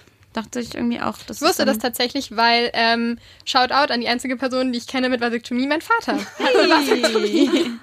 dachte ich irgendwie auch. Das Ich wusste das tatsächlich, weil ähm, Shoutout an die einzige Person, die ich kenne mit Vasektomie, mein Vater. Hatte Vasektomie.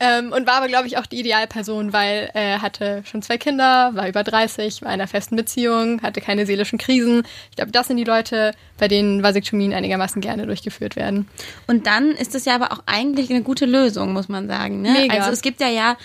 Ähm, und war aber, glaube ich, auch die Idealperson, weil er hatte schon zwei Kinder, war über 30, war in einer festen Beziehung, hatte keine seelischen Krisen. Ich glaube, das sind die Leute, bei denen Vasektomien einigermaßen gerne durchgeführt werden. Und dann ist es ja aber auch eigentlich eine gute Lösung, muss man sagen. Ne? Mega. Also es gibt ja ja,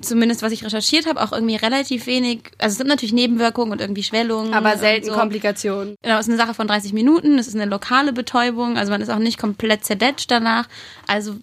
zumindest was ich recherchiert habe, auch irgendwie relativ wenig, also es sind natürlich Nebenwirkungen und irgendwie Schwellungen. aber selten so. Komplikationen. Genau, es ist eine Sache von 30 Minuten, es ist eine lokale Betäubung, also man ist auch nicht komplett zerdetscht danach. Also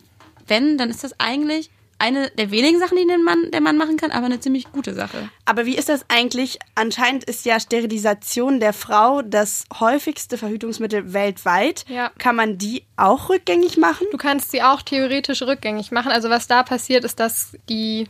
wenn, dann ist das eigentlich eine der wenigen Sachen, die den Mann, der Mann machen kann, aber eine ziemlich gute Sache. Aber wie ist das eigentlich? Anscheinend ist ja Sterilisation der Frau das häufigste Verhütungsmittel weltweit. Ja. Kann man die auch rückgängig machen? Du kannst sie auch theoretisch rückgängig machen. Also was da passiert, ist, dass die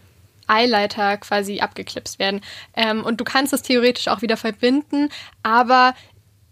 Eileiter quasi abgeklipst werden. Ähm, und du kannst es theoretisch auch wieder verbinden, aber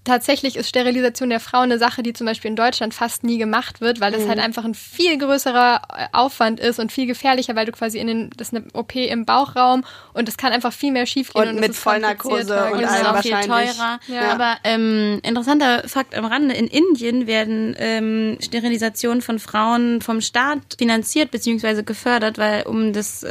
tatsächlich ist Sterilisation der Frau eine Sache, die zum Beispiel in Deutschland fast nie gemacht wird, weil es halt einfach ein viel größerer äh, Aufwand ist und viel gefährlicher, weil du quasi in den, das ist eine OP im Bauchraum und es kann einfach viel mehr schiefgehen. Und es mit ist Vollnarkose und Und es Genau. ist auch viel wahrscheinlich. teurer. Ja. Aber ähm, interessanter Fakt am Rande, in Indien werden ähm, Sterilisationen von Frauen vom Staat finanziert bzw. gefördert, weil um das ähm,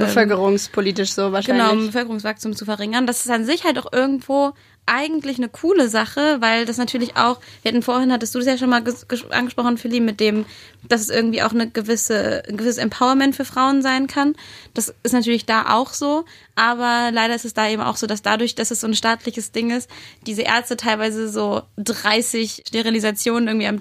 Bevölkerungspolitisch so wahrscheinlich. Genau, um Bevölkerungswachstum zu verringern. Das ist an sich halt auch irgendwo eigentlich eine coole Sache, weil das natürlich auch, wir hatten vorhin, hattest du das ja schon mal ges- ges- angesprochen, Philly, mit dem, dass es irgendwie auch eine gewisse, ein gewisses Empowerment für Frauen sein kann. Das ist natürlich da auch so, aber leider ist es da eben auch so, dass dadurch, dass es so ein staatliches Ding ist, diese Ärzte teilweise so 30 Sterilisationen irgendwie am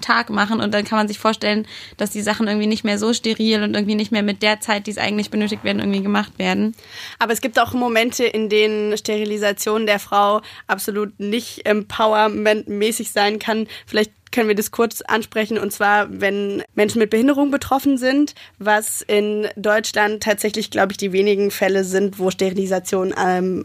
Tag machen und dann kann man sich vorstellen, dass die Sachen irgendwie nicht mehr so steril und irgendwie nicht mehr mit der Zeit, die es eigentlich benötigt werden, irgendwie gemacht werden. Aber es gibt auch Momente, in denen Sterilisation der Frau absolut nicht empowermentmäßig sein kann. Vielleicht können wir das kurz ansprechen, und zwar, wenn Menschen mit Behinderung betroffen sind, was in Deutschland tatsächlich, glaube ich, die wenigen Fälle sind, wo Sterilisation ähm,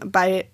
bei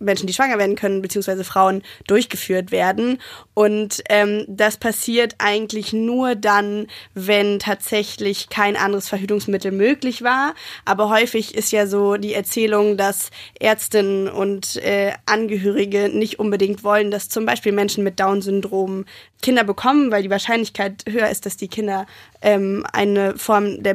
Menschen, die schwanger werden können, beziehungsweise Frauen durchgeführt werden. Und ähm, das passiert eigentlich nur dann, wenn tatsächlich kein anderes Verhütungsmittel möglich war. Aber häufig ist ja so die Erzählung, dass Ärztinnen und äh, Angehörige nicht unbedingt wollen, dass zum Beispiel Menschen mit Down-Syndrom Kinder bekommen, weil die Wahrscheinlichkeit höher ist, dass die Kinder ähm, eine Form der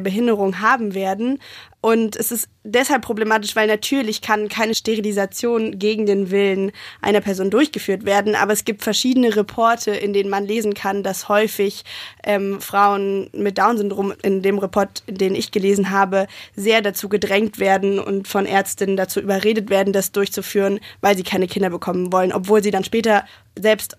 Behinderung haben werden. Und es ist deshalb problematisch, weil natürlich kann keine Sterilisation gegen den Willen einer Person durchgeführt werden, aber es gibt verschiedene Reporte, in denen man lesen kann, dass häufig ähm, Frauen mit Down-Syndrom in dem Report, den ich gelesen habe, sehr dazu gedrängt werden und von Ärztinnen dazu überredet werden, das durchzuführen, weil sie keine Kinder bekommen wollen, obwohl sie dann später selbst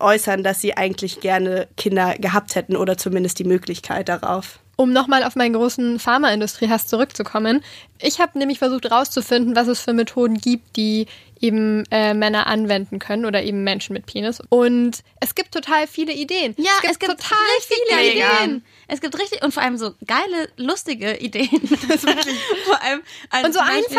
äußern, dass sie eigentlich gerne Kinder gehabt hätten oder zumindest die Möglichkeit darauf. Um nochmal auf meinen großen Pharmaindustrie-Hass zurückzukommen. Ich habe nämlich versucht herauszufinden, was es für Methoden gibt, die eben äh, Männer anwenden können oder eben Menschen mit Penis. Und es gibt total viele Ideen. Ja, es gibt, total richtig viele viele Ideen. Ideen. Es gibt richtig und vor allem so geile, lustige Ideen. Vor allem also Und so Beispiel-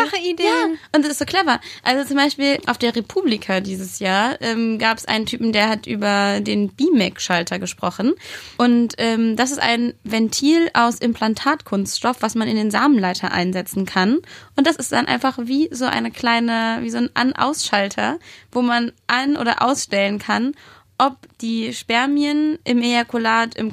einfache Ideen. Ja, und das ist so clever. Also zum Beispiel auf der Republika dieses Jahr ähm, gab es einen Typen, der hat über den BMAC-Schalter gesprochen. Und ähm, das ist ein Ventil aus Implantatkunststoff, was man in den Samenleiter einsetzen kann. Und das ist dann einfach wie so eine kleine, wie so ein An-Ausschalter, wo man an- oder ausstellen kann, ob die Spermien im Ejakulat im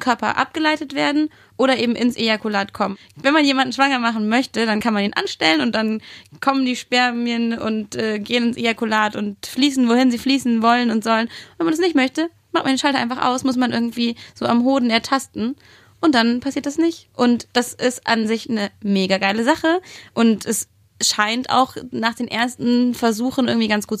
Körper abgeleitet werden oder eben ins Ejakulat kommen. Wenn man jemanden schwanger machen möchte, dann kann man ihn anstellen und dann kommen die Spermien und äh, gehen ins Ejakulat und fließen, wohin sie fließen wollen und sollen. Wenn man das nicht möchte, macht man den Schalter einfach aus, muss man irgendwie so am Hoden ertasten und dann passiert das nicht. Und das ist an sich eine mega geile Sache und es scheint auch nach den ersten Versuchen irgendwie ganz gut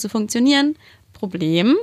zu funktionieren. Problem,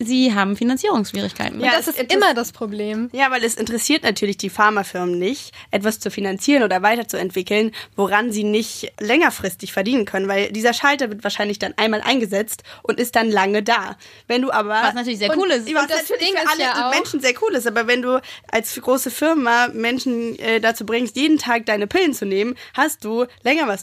sie haben Finanzierungsschwierigkeiten. Ja, das ist immer das Problem. Ja, weil es interessiert natürlich die Pharmafirmen nicht, etwas zu finanzieren oder weiterzuentwickeln, woran sie nicht längerfristig verdienen können, weil dieser Schalter wird wahrscheinlich dann einmal eingesetzt und ist dann lange da. Wenn du aber Was natürlich sehr cool ist. was Und das natürlich Ding für alle ja Menschen sehr cool ist, aber wenn du als große Firma Menschen äh, dazu bringst, jeden Tag deine Pillen zu nehmen, hast du länger was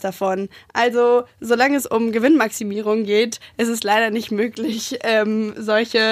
davon. Also solange es um Gewinnmaximierung geht, ist es leider nicht möglich, ähm, solche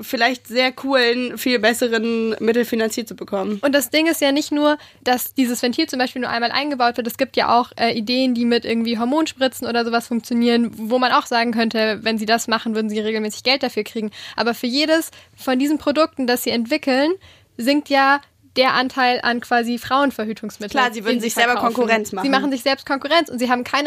vielleicht sehr coolen, viel besseren Mittel finanziert zu bekommen. Und das Ding ist ja nicht nur, dass dieses Ventil zum Beispiel nur einmal eingebaut wird. Es gibt ja auch äh, Ideen, die mit irgendwie Hormonspritzen oder sowas funktionieren, wo man auch sagen könnte, wenn sie das machen, würden sie regelmäßig Geld dafür kriegen. Aber für jedes von diesen Produkten, das sie entwickeln, sinkt ja der Anteil an quasi Frauenverhütungsmitteln. Klar, sie würden den sich selber verkaufen. Konkurrenz machen. Sie machen sich selbst Konkurrenz und sie haben kein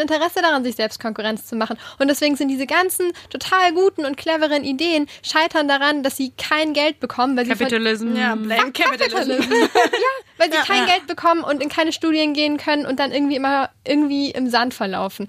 Interesse daran, sich selbst Konkurrenz zu machen. Und deswegen sind diese ganzen total guten und cleveren Ideen scheitern daran, dass sie kein Geld bekommen, weil sie von, Kapitalism. Ja, blame capitalism. ja, weil sie kein Geld bekommen und in keine Studien gehen können und dann irgendwie immer irgendwie im Sand verlaufen.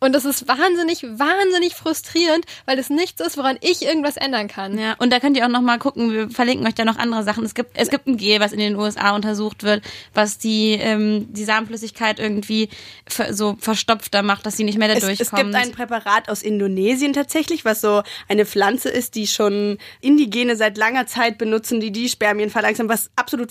Und das ist wahnsinnig, wahnsinnig frustrierend, weil es nichts ist, woran ich irgendwas ändern kann. Ja, und da könnt ihr auch noch mal gucken, wir verlinken euch da noch andere Sachen. Es gibt, es gibt ein Gel, was in den USA untersucht wird, was die, ähm, die Samenflüssigkeit irgendwie ver, so verstopfter macht, dass sie nicht mehr da Es, durchkommt. es gibt ein Präparat aus Indonesien tatsächlich, was so eine Pflanze ist, die schon Indigene seit langer Zeit benutzen, die die Spermien verlangsamen, was absolut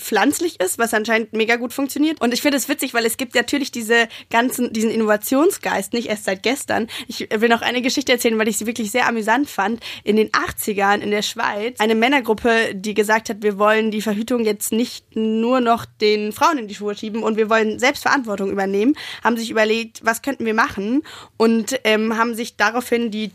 pflanzlich ist, was anscheinend mega gut funktioniert. Und ich finde es witzig, weil es gibt natürlich diese ganzen, diesen Innovationsgeist, nicht erst seit gestern. Ich will noch eine Geschichte erzählen, weil ich sie wirklich sehr amüsant fand. In den 80ern in der Schweiz eine Männergruppe, die gesagt hat, wir wollen die Verhütung jetzt nicht nur noch den Frauen in die Schuhe schieben und wir wollen Selbstverantwortung übernehmen, haben sich überlegt, was könnten wir machen und ähm, haben sich daraufhin die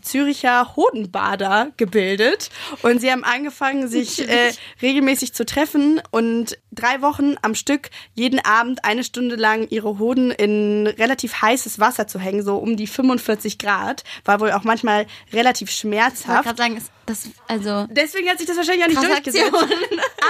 Züricher Hodenbader gebildet und sie haben angefangen, sich äh, regelmäßig zu treffen und drei Wochen am Stück jeden Abend eine Stunde lang ihre Hoden in relativ heißes Wasser zu hängen, so um die 45 Grad, war wohl auch manchmal relativ ich wollte schmerzhaft. gerade sagen, ist das, also, Deswegen hat sich das wahrscheinlich auch nicht durchgesetzt. Aktion.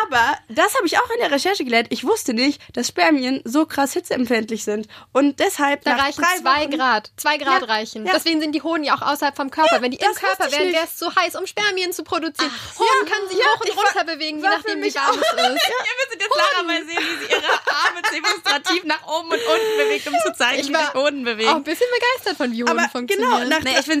Aber das habe ich auch in der Recherche gelernt. Ich wusste nicht, dass Spermien so krass hitzeempfindlich sind. Und deshalb Da nach reichen zwei Wochen, Grad. Zwei Grad Ja, reichen. ja. Deswegen sind die Hoden ja auch außerhalb vom Körper. Wenn die im Körper wären, wäre es zu heiß, um Spermien zu produzieren. ja. Hoden können sich Ja, hoch und runter bewegen, je nachdem, wie mich warm auch. es ist. Ihr müsstet jetzt Lara mal sehen, wie sie ihre Arme demonstrativ nach oben und unten bewegt, um zu zeigen, Ich wie sich Hoden bewegen. Auch ein bisschen begeistert von wie Hoden Aber funktionieren. genau, nach Nee, ich finde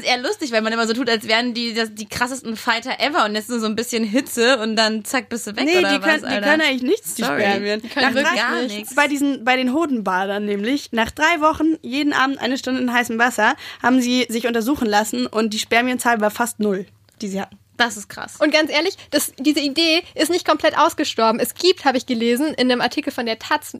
es eher lustig, weil man immer so tut, als wären die die krassesten Fighter ever und jetzt nur so ein bisschen Hitze und dann zack, bist du weg Nee, oder die können, was, die Alter? können eigentlich nichts, die Sorry. Spermien. Die können nach wirklich gar nichts. nichts. Bei diesen, bei den Hodenbadern nämlich, nach drei Wochen, jeden Abend eine Stunde in heißem Wasser, haben sie sich untersuchen lassen und die Spermienzahl war fast null, die sie hatten. Das ist krass. Und ganz ehrlich, das, diese Idee ist nicht komplett ausgestorben. Es gibt, habe ich gelesen, in einem Artikel von der Taz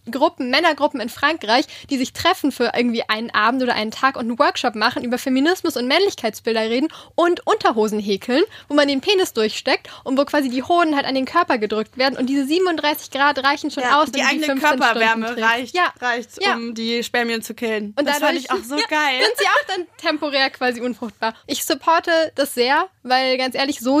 Gruppen, Männergruppen in Frankreich, die sich treffen für irgendwie einen Abend oder einen Tag und einen Workshop machen, über Feminismus und Männlichkeitsbilder reden und Unterhosen häkeln, wo man den Penis durchsteckt und wo quasi die Hoden halt an den Körper gedrückt werden. Und diese 37 Grad reichen schon aus, die eigene 15 Körperwärme reicht, Ja. reicht Ja. um die Spermien zu killen. Und das fand ich auch so ja, geil. Sind sie auch dann temporär quasi unfruchtbar. Ich supporte das sehr, weil ganz ehrlich, so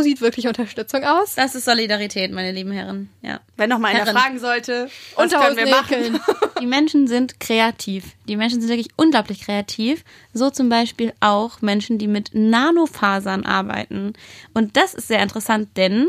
sieht wirklich Unterstützung aus. Das ist Solidarität, meine lieben Herren. Ja. Wenn noch mal einer Herren. fragen sollte, was können wir machen? Die Menschen sind kreativ. Die Menschen sind wirklich unglaublich kreativ. So zum Beispiel auch Menschen, die mit Nanofasern arbeiten. Und das ist sehr interessant, denn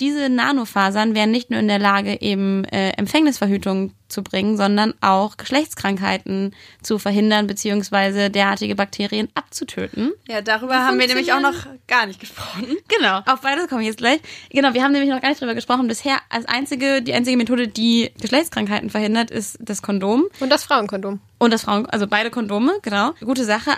diese Nanofasern wären nicht nur in der Lage, eben äh, Empfängnisverhütung zu bringen, sondern auch Geschlechtskrankheiten zu verhindern beziehungsweise derartige Bakterien abzutöten. Ja, darüber haben wir nämlich auch noch gar nicht gesprochen. Genau, auf beides komme ich jetzt gleich. Genau, wir haben nämlich noch gar nicht drüber gesprochen. Bisher als einzige, die einzige Methode, die Geschlechtskrankheiten verhindert, ist das Kondom. Und das Frauenkondom. Und das Frauen, also beide Kondome, genau. Gute Sache,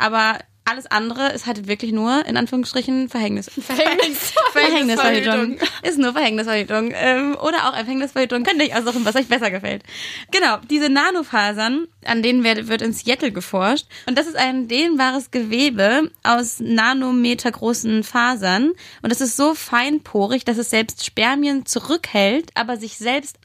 aber alles andere ist halt wirklich nur, in Anführungsstrichen, Verhängnis. Verhängnis. Verhängnisverhütung. Ist nur Verhängnisverhütung. Ähm, oder auch Empfängnisverhütung. Könnt ihr euch aussuchen, was euch besser gefällt. Genau, diese Nanofasern, an denen wird, wird in Seattle geforscht. Und das ist ein dehnbares Gewebe aus nanometergroßen Fasern. Und das ist so feinporig, dass es selbst Spermien zurückhält, aber sich selbst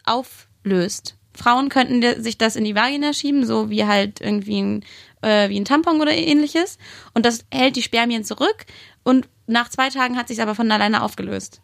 auflöst. Frauen könnten sich das in die Vagina schieben, so wie halt irgendwie ein, äh, wie ein Tampon oder ähnliches. Und das hält die Spermien zurück. Und nach zwei Tagen hat sich aber von alleine aufgelöst.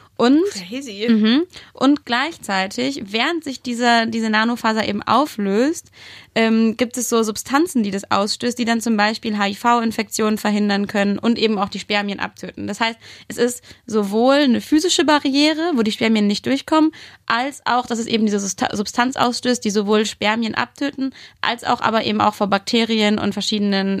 Und, Crazy. mhm, und gleichzeitig, während sich dieser, diese Nanofaser eben auflöst, ähm, gibt es so Substanzen, die das ausstößt, die dann zum Beispiel HIV-Infektionen verhindern können und eben auch die Spermien abtöten. Das heißt, es ist sowohl eine physische Barriere, wo die Spermien nicht durchkommen, als auch, dass es eben diese Substanz ausstößt, die sowohl Spermien abtöten, als auch aber eben auch vor Bakterien und verschiedenen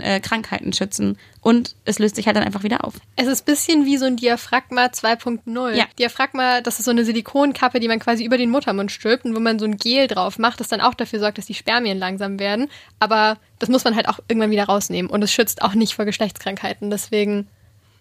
äh, Krankheiten schützen. Und es löst sich halt dann einfach wieder auf. Es ist ein bisschen wie so ein Diaphragma 2.0. Ja. Diaphragma, das ist so eine Silikonkappe, die man quasi über den Muttermund stülpt und wo man so ein Gel drauf macht, das dann auch dafür sorgt, dass die Spermien langsam werden. Aber das muss man halt auch irgendwann wieder rausnehmen und es schützt auch nicht vor Geschlechtskrankheiten. Deswegen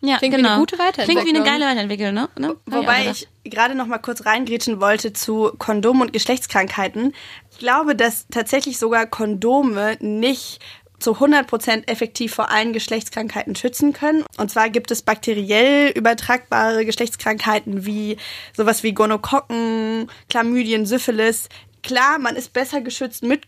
Ja, Klingt wie eine gute Weiterentwicklung. Klingt wie eine geile Weiterentwicklung, ne? ne? Wobei ich gerade noch mal kurz reingrätschen wollte zu Kondom und Geschlechtskrankheiten. Ich glaube, dass tatsächlich sogar Kondome nicht zu 100% effektiv vor allen Geschlechtskrankheiten schützen können. Und zwar gibt es bakteriell übertragbare Geschlechtskrankheiten wie sowas wie Gonokokken, Chlamydien, Syphilis. Klar, man ist besser geschützt mit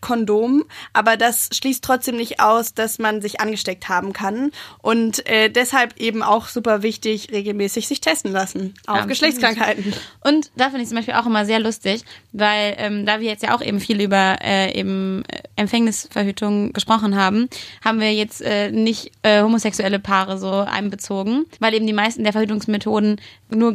Kondom, aber das schließt trotzdem nicht aus, dass man sich angesteckt haben kann. Und äh, deshalb eben auch super wichtig, regelmäßig sich testen lassen auf Absolut. Geschlechtskrankheiten. Und da finde ich zum Beispiel auch immer sehr lustig, weil ähm, da wir jetzt ja auch eben viel über äh, eben äh, Empfängnisverhütung gesprochen haben, haben wir jetzt äh, nicht äh, homosexuelle Paare so einbezogen, weil eben die meisten der Verhütungsmethoden nur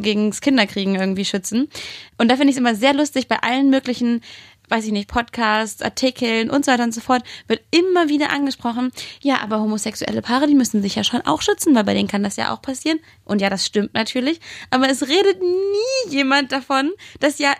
gegens Kinderkriegen irgendwie schützen. Und da finde ich es immer sehr lustig, bei allen möglichen weiß ich nicht, Podcasts, Artikeln und so weiter und so fort, wird immer wieder angesprochen, ja, aber homosexuelle Paare, die müssen sich ja schon auch schützen, weil bei denen kann das ja auch passieren. Und ja, das stimmt natürlich. Aber es redet nie jemand davon, dass ja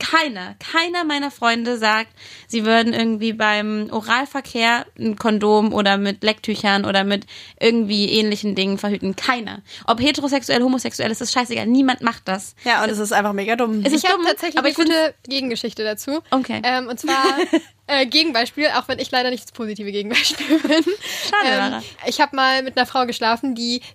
keiner, keiner meiner Freunde sagt, sie würden irgendwie beim Oralverkehr ein Kondom oder mit Lecktüchern oder mit irgendwie ähnlichen Dingen verhüten. Keiner. Ob heterosexuell, homosexuell, ist das scheißegal. Niemand macht das. Ja, und es ist einfach mega dumm. Es ist ich habe dumm, tatsächlich aber eine gute Gegengeschichte dazu. Okay. Ähm, und zwar äh, Gegenbeispiel, auch wenn ich leider nicht das positive Gegenbeispiel bin. Schade. Ähm, ich habe mal mit einer Frau geschlafen, die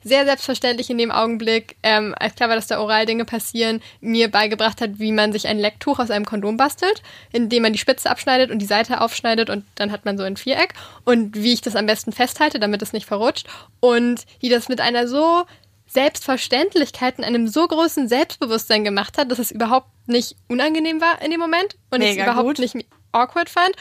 sehr selbstverständlich in dem Augenblick, ähm, als klar war, dass da oral Dinge passieren, mir beigebracht hat, wie man sich ein Lecktuch aus einem Kondom bastelt, indem man die Spitze abschneidet und die Seite aufschneidet und dann hat man so ein Viereck und wie ich das am besten festhalte, damit es nicht verrutscht und die das mit einer so Selbstverständlichkeit und einem so großen Selbstbewusstsein gemacht hat, dass es überhaupt nicht unangenehm war in dem Moment und ich es Mega überhaupt gut. nicht awkward fand.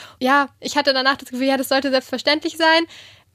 Ja, ich hatte danach das Gefühl, ja, das sollte selbstverständlich sein.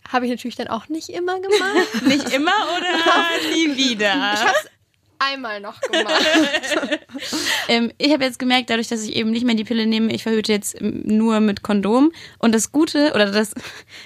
Habe ich natürlich dann auch nicht immer gemacht. Nicht immer oder nie wieder? Ich habe es einmal noch gemacht. Ähm, ich habe jetzt gemerkt, dadurch, dass ich eben nicht mehr die Pille nehme, ich verhüte jetzt nur mit Kondom. Und das Gute oder das,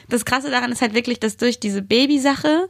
das Krasse daran ist halt wirklich, dass durch diese Babysache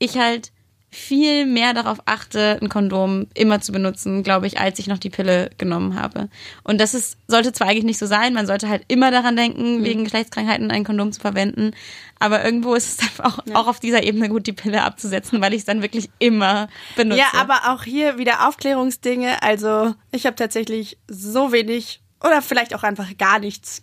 ich halt viel mehr darauf achte, ein Kondom immer zu benutzen, glaube ich, als ich noch die Pille genommen habe. Und das ist, sollte zwar eigentlich nicht so sein, man sollte halt immer daran denken, wegen Geschlechtskrankheiten ein Kondom zu verwenden. Aber irgendwo ist es dann auch, auch auf dieser Ebene gut, die Pille abzusetzen, weil ich es dann wirklich immer benutze. Ja, aber auch hier wieder Aufklärungsdinge. Also ich habe tatsächlich so wenig oder vielleicht auch einfach gar nichts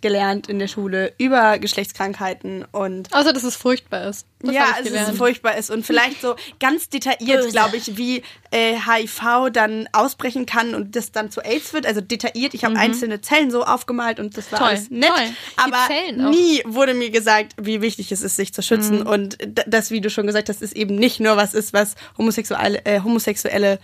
gelernt in der Schule über Geschlechtskrankheiten und Außer, dass es furchtbar ist. Das ja, hab ich es furchtbar ist und vielleicht so ganz detailliert, glaube ich, wie äh, HIV dann ausbrechen kann und das dann zu AIDS wird. Also detailliert. Ich habe einzelne Zellen so aufgemalt und das war Toll, alles nett. toll. Aber nie wurde mir gesagt, wie wichtig es ist, sich zu schützen und d- das, wie du schon gesagt hast, ist eben nicht nur was ist, was homosexuelle, äh, homosexuelle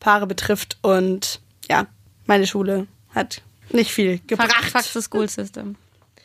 Paare betrifft. Und ja, meine Schule hat nicht viel gebracht. Fuck, the school system.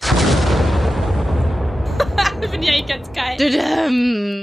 Finde ich eigentlich ganz geil.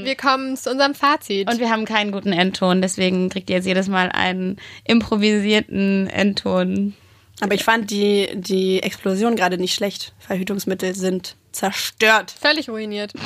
Wir kommen zu unserem Fazit. Und wir haben keinen guten Endton, deswegen kriegt ihr jetzt jedes Mal einen improvisierten Endton. Aber ich fand die, die Explosion gerade nicht schlecht. Verhütungsmittel sind zerstört. Völlig ruiniert.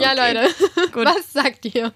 Ja, Leute. Was sagt ihr?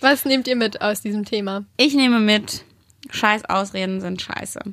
Was nehmt ihr mit aus diesem Thema? Ich nehme mit, scheiß Ausreden sind scheiße.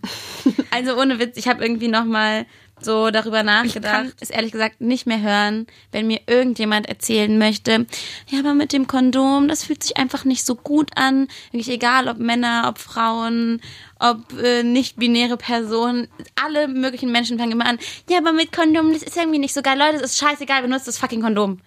Also ohne Witz, ich habe irgendwie nochmal so darüber nachgedacht. Ich kann es ehrlich gesagt nicht mehr hören, wenn mir irgendjemand erzählen möchte, ja, aber mit dem Kondom, das fühlt sich einfach nicht so gut an. Wirklich egal, ob Männer, ob Frauen, ob äh, nicht-binäre Personen, alle möglichen Menschen fangen immer an, ja, aber mit Kondom, das ist irgendwie nicht so geil. Leute, es ist scheißegal, benutzt das fucking Kondom.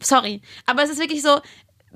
Sorry. Aber es ist wirklich so,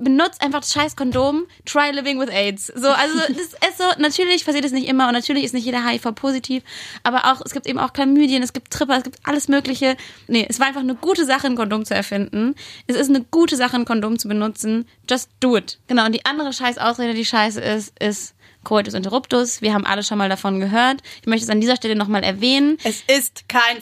benutzt einfach das scheiß Kondom, try living with AIDS. So, also das ist so, natürlich passiert es nicht immer und natürlich ist nicht jeder HIV positiv, aber auch, es gibt eben auch Chlamydien, es gibt Tripper, es gibt alles mögliche. Nee, es war einfach eine gute Sache, ein Kondom zu erfinden. Es ist eine gute Sache, ein Kondom zu benutzen. Just do it. Genau, und die andere scheiß Ausrede, die scheiße ist, ist Coitus interruptus. Wir haben alle schon mal davon gehört. Ich möchte es an dieser Stelle nochmal erwähnen. Es ist kein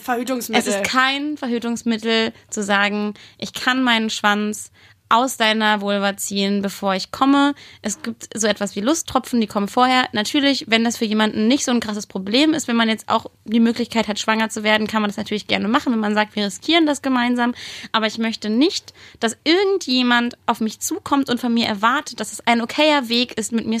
Verhütungsmittel. Es ist kein Verhütungsmittel zu sagen, ich kann meinen Schwanz aus deiner Vulva ziehen, bevor ich komme. Es gibt so etwas wie Lusttropfen, die kommen vorher. Natürlich, wenn das für jemanden nicht so ein krasses Problem ist, wenn man jetzt auch die Möglichkeit hat, schwanger zu werden, kann man das natürlich gerne machen, wenn man sagt, wir riskieren das gemeinsam. Aber ich möchte nicht, dass irgendjemand auf mich zukommt und von mir erwartet, dass es ein okayer Weg ist, mit mir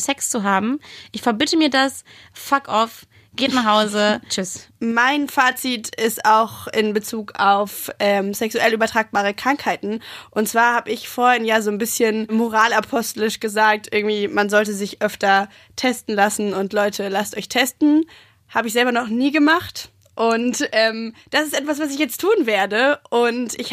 Sex zu haben. Ich verbitte mir das. Fuck off. Geht nach Hause. Tschüss. Mein Fazit ist auch in Bezug auf ähm, sexuell übertragbare Krankheiten. Und zwar habe ich vorhin ja so ein bisschen moralapostolisch gesagt, irgendwie, man sollte sich öfter testen lassen und Leute, lasst euch testen. Habe ich selber noch nie gemacht. Und ähm, das ist etwas, was ich jetzt tun werde. Und ich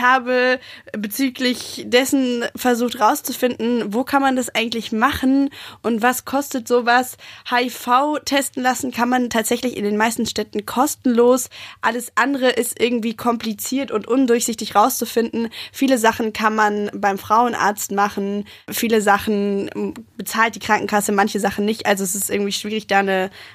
habe bezüglich dessen versucht rauszufinden, wo kann man das eigentlich machen und was kostet sowas. HIV testen lassen kann man tatsächlich in den meisten Städten kostenlos. Alles andere ist irgendwie kompliziert und undurchsichtig rauszufinden. Viele Sachen kann man beim Frauenarzt machen. Viele Sachen bezahlt die Krankenkasse, manche Sachen nicht. Also es ist irgendwie schwierig, da eine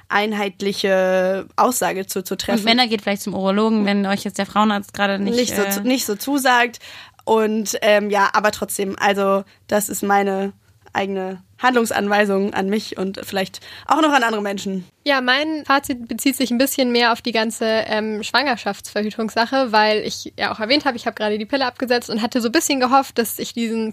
einheitliche Aussage zu, zu treffen. Männer geht vielleicht zum Urologen, wenn euch jetzt der Frauenarzt gerade nicht nicht so, äh, nicht so zusagt. Und ähm, ja, aber trotzdem, also das ist meine eigene Handlungsanweisung an mich und vielleicht auch noch an andere Menschen. Ja, mein Fazit bezieht sich ein bisschen mehr auf die ganze ähm, Schwangerschaftsverhütungssache, weil ich ja auch erwähnt habe, ich habe gerade die Pille abgesetzt und hatte so ein bisschen gehofft, dass ich diesen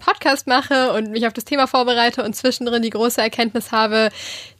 Podcast mache und mich auf das Thema vorbereite und zwischendrin die große Erkenntnis habe,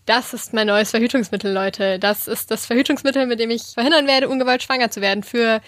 das ist mein neues Verhütungsmittel, Leute. Das ist das Verhütungsmittel, mit dem ich verhindern werde, ungewollt schwanger zu werden, für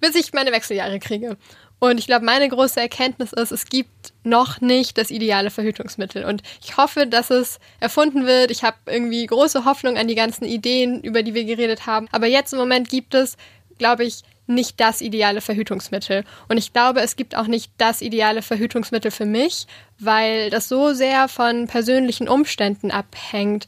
bis ich meine Wechseljahre kriege. Und ich glaube, meine große Erkenntnis ist, es gibt noch nicht das ideale Verhütungsmittel. Und ich hoffe, dass es erfunden wird. Ich habe irgendwie große Hoffnung an die ganzen Ideen, über die wir geredet haben. Aber jetzt im Moment gibt es, glaube ich, nicht das ideale Verhütungsmittel. Und ich glaube, es gibt auch nicht das ideale Verhütungsmittel für mich, weil das so sehr von persönlichen Umständen abhängt.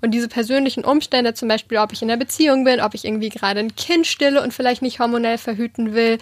Und diese persönlichen Umstände, zum Beispiel, ob ich in einer Beziehung bin, ob ich irgendwie gerade ein Kind stille und vielleicht nicht hormonell verhüten will,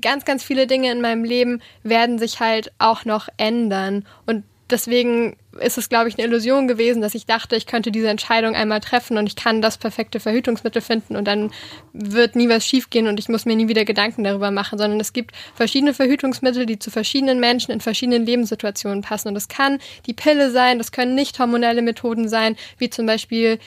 ganz, ganz viele Dinge in meinem Leben werden sich halt auch noch ändern. Und deswegen ist es, glaube ich, eine Illusion gewesen, dass ich dachte, ich könnte diese Entscheidung einmal treffen und ich kann das perfekte Verhütungsmittel finden und dann wird nie was schiefgehen und ich muss mir nie wieder Gedanken darüber machen, sondern es gibt verschiedene Verhütungsmittel, die zu verschiedenen Menschen in verschiedenen Lebenssituationen passen. Und das kann die Pille sein, das können nicht hormonelle Methoden sein, wie zum Beispiel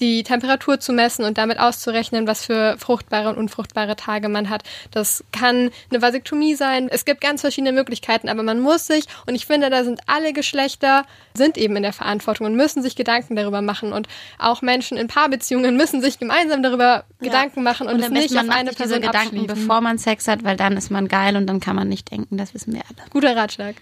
die Temperatur zu messen und damit auszurechnen, was für fruchtbare und unfruchtbare Tage man hat. Das kann eine Vasektomie sein. Es gibt ganz verschiedene Möglichkeiten, aber man muss sich, und ich finde, da sind alle Geschlechter, sind eben in der Verantwortung und müssen sich Gedanken darüber machen. Und auch Menschen in Paarbeziehungen müssen sich gemeinsam darüber ja. Gedanken machen und, und es nicht auf eine Person Gedanken, abschließen. bevor man Sex hat, weil dann ist man geil und dann kann man nicht denken. Das wissen wir alle. Guter Ratschlag.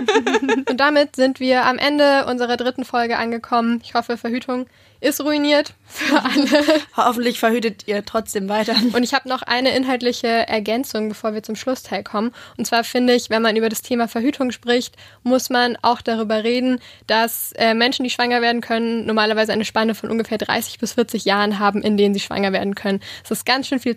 und damit sind wir am Ende unserer dritten Folge angekommen. Ich hoffe, Verhütung ist ruiniert für alle. Hoffentlich verhütet ihr trotzdem weiter. Und ich habe noch eine inhaltliche Ergänzung, bevor wir zum Schlussteil kommen. Und zwar finde ich, wenn man über das Thema Verhütung spricht, muss man auch darüber reden, dass äh, Menschen, die schwanger werden können, normalerweise eine Spanne von ungefähr 30 bis 40 Jahren haben, in denen sie schwanger werden können. Es ist ganz schön viel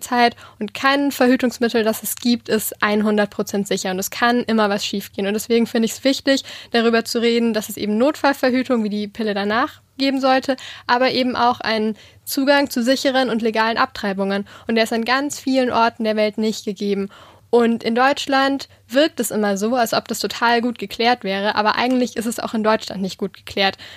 Zeit und kein Verhütungsmittel, das es gibt, ist 100% sicher. Und es kann immer was schiefgehen. Und deswegen finde ich es wichtig, darüber zu reden, dass es eben Notfallverhütung wie die Pille danach geben sollte, aber eben auch einen Zugang zu sicheren und legalen Abtreibungen. Und der ist an ganz vielen Orten der Welt nicht gegeben. Und in Deutschland wirkt es immer so, als ob das total gut geklärt wäre, aber eigentlich ist es auch in Deutschland nicht gut geklärt,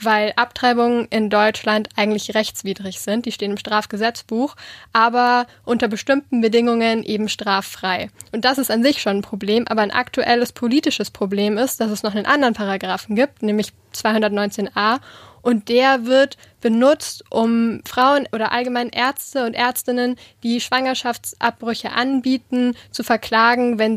weil Abtreibungen in Deutschland eigentlich rechtswidrig sind. Die stehen im Strafgesetzbuch, aber unter bestimmten Bedingungen eben straffrei. Und das ist an sich schon ein Problem, aber ein aktuelles politisches Problem ist, dass es noch einen anderen Paragraphen gibt, nämlich 219a und der wird benutzt, um Frauen oder allgemein Ärzte und Ärztinnen, die Schwangerschaftsabbrüche anbieten, zu verklagen, wenn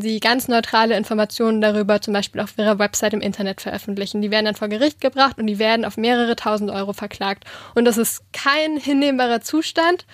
sie ganz neutrale Informationen darüber zum Beispiel auf ihrer Website im Internet veröffentlichen. Die werden dann vor Gericht gebracht und die werden auf mehrere tausend Euro verklagt. Und das ist kein hinnehmbarer Zustand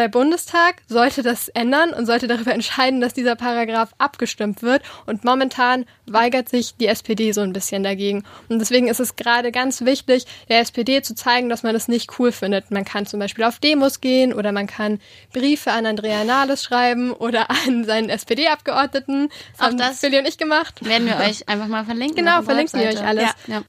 der Bundestag sollte das ändern und sollte darüber entscheiden, dass dieser Paragraph abgestimmt wird. Und momentan weigert sich die SPD so ein bisschen dagegen. Und deswegen ist es gerade ganz wichtig, der SPD zu zeigen, dass man das nicht cool findet. Man kann zum Beispiel auf Demos gehen oder man kann Briefe an Andrea Nahles schreiben oder an seinen SPD-Abgeordneten. Das haben das Billy und ich gemacht. Werden wir euch einfach mal verlinken. Genau, verlinken wir euch alles. Ja. Ja.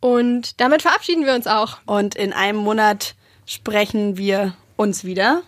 Und damit verabschieden wir uns auch. Und in einem Monat sprechen wir uns wieder.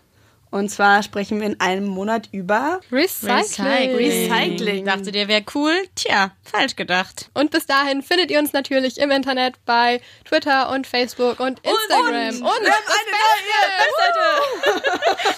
Und zwar sprechen wir in einem Monat über Recycling. Recycling. Dachte dir, wäre cool? Tja, falsch gedacht. Und bis dahin findet ihr uns natürlich im Internet bei Twitter und Facebook und Instagram. Und, und, und wir haben eine neue Webseite.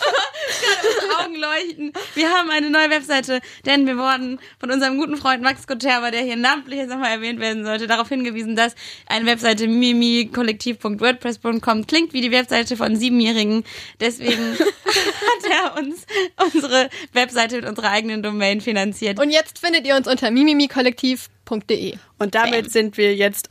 Gerade Augen leuchten. Wir haben eine neue Webseite, denn wir wurden von unserem guten Freund Max Koterba, der hier namentlich jetzt nochmal erwähnt werden sollte, darauf hingewiesen, dass eine Webseite mimikollektiv.wordpress.com klingt wie die Webseite von Siebenjährigen. Deswegen hat er uns unsere Webseite mit unserer eigenen Domain finanziert. Und jetzt findet ihr uns unter mimimikollektiv.de. Und damit Bam. sind wir jetzt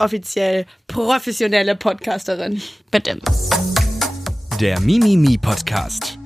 offiziell professionelle Podcasterin. Bitte. Der Mimimi Podcast.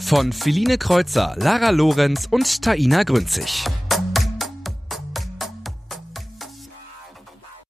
Von Philine Kreuzer, Lara Lorenz und Taina Grünzig.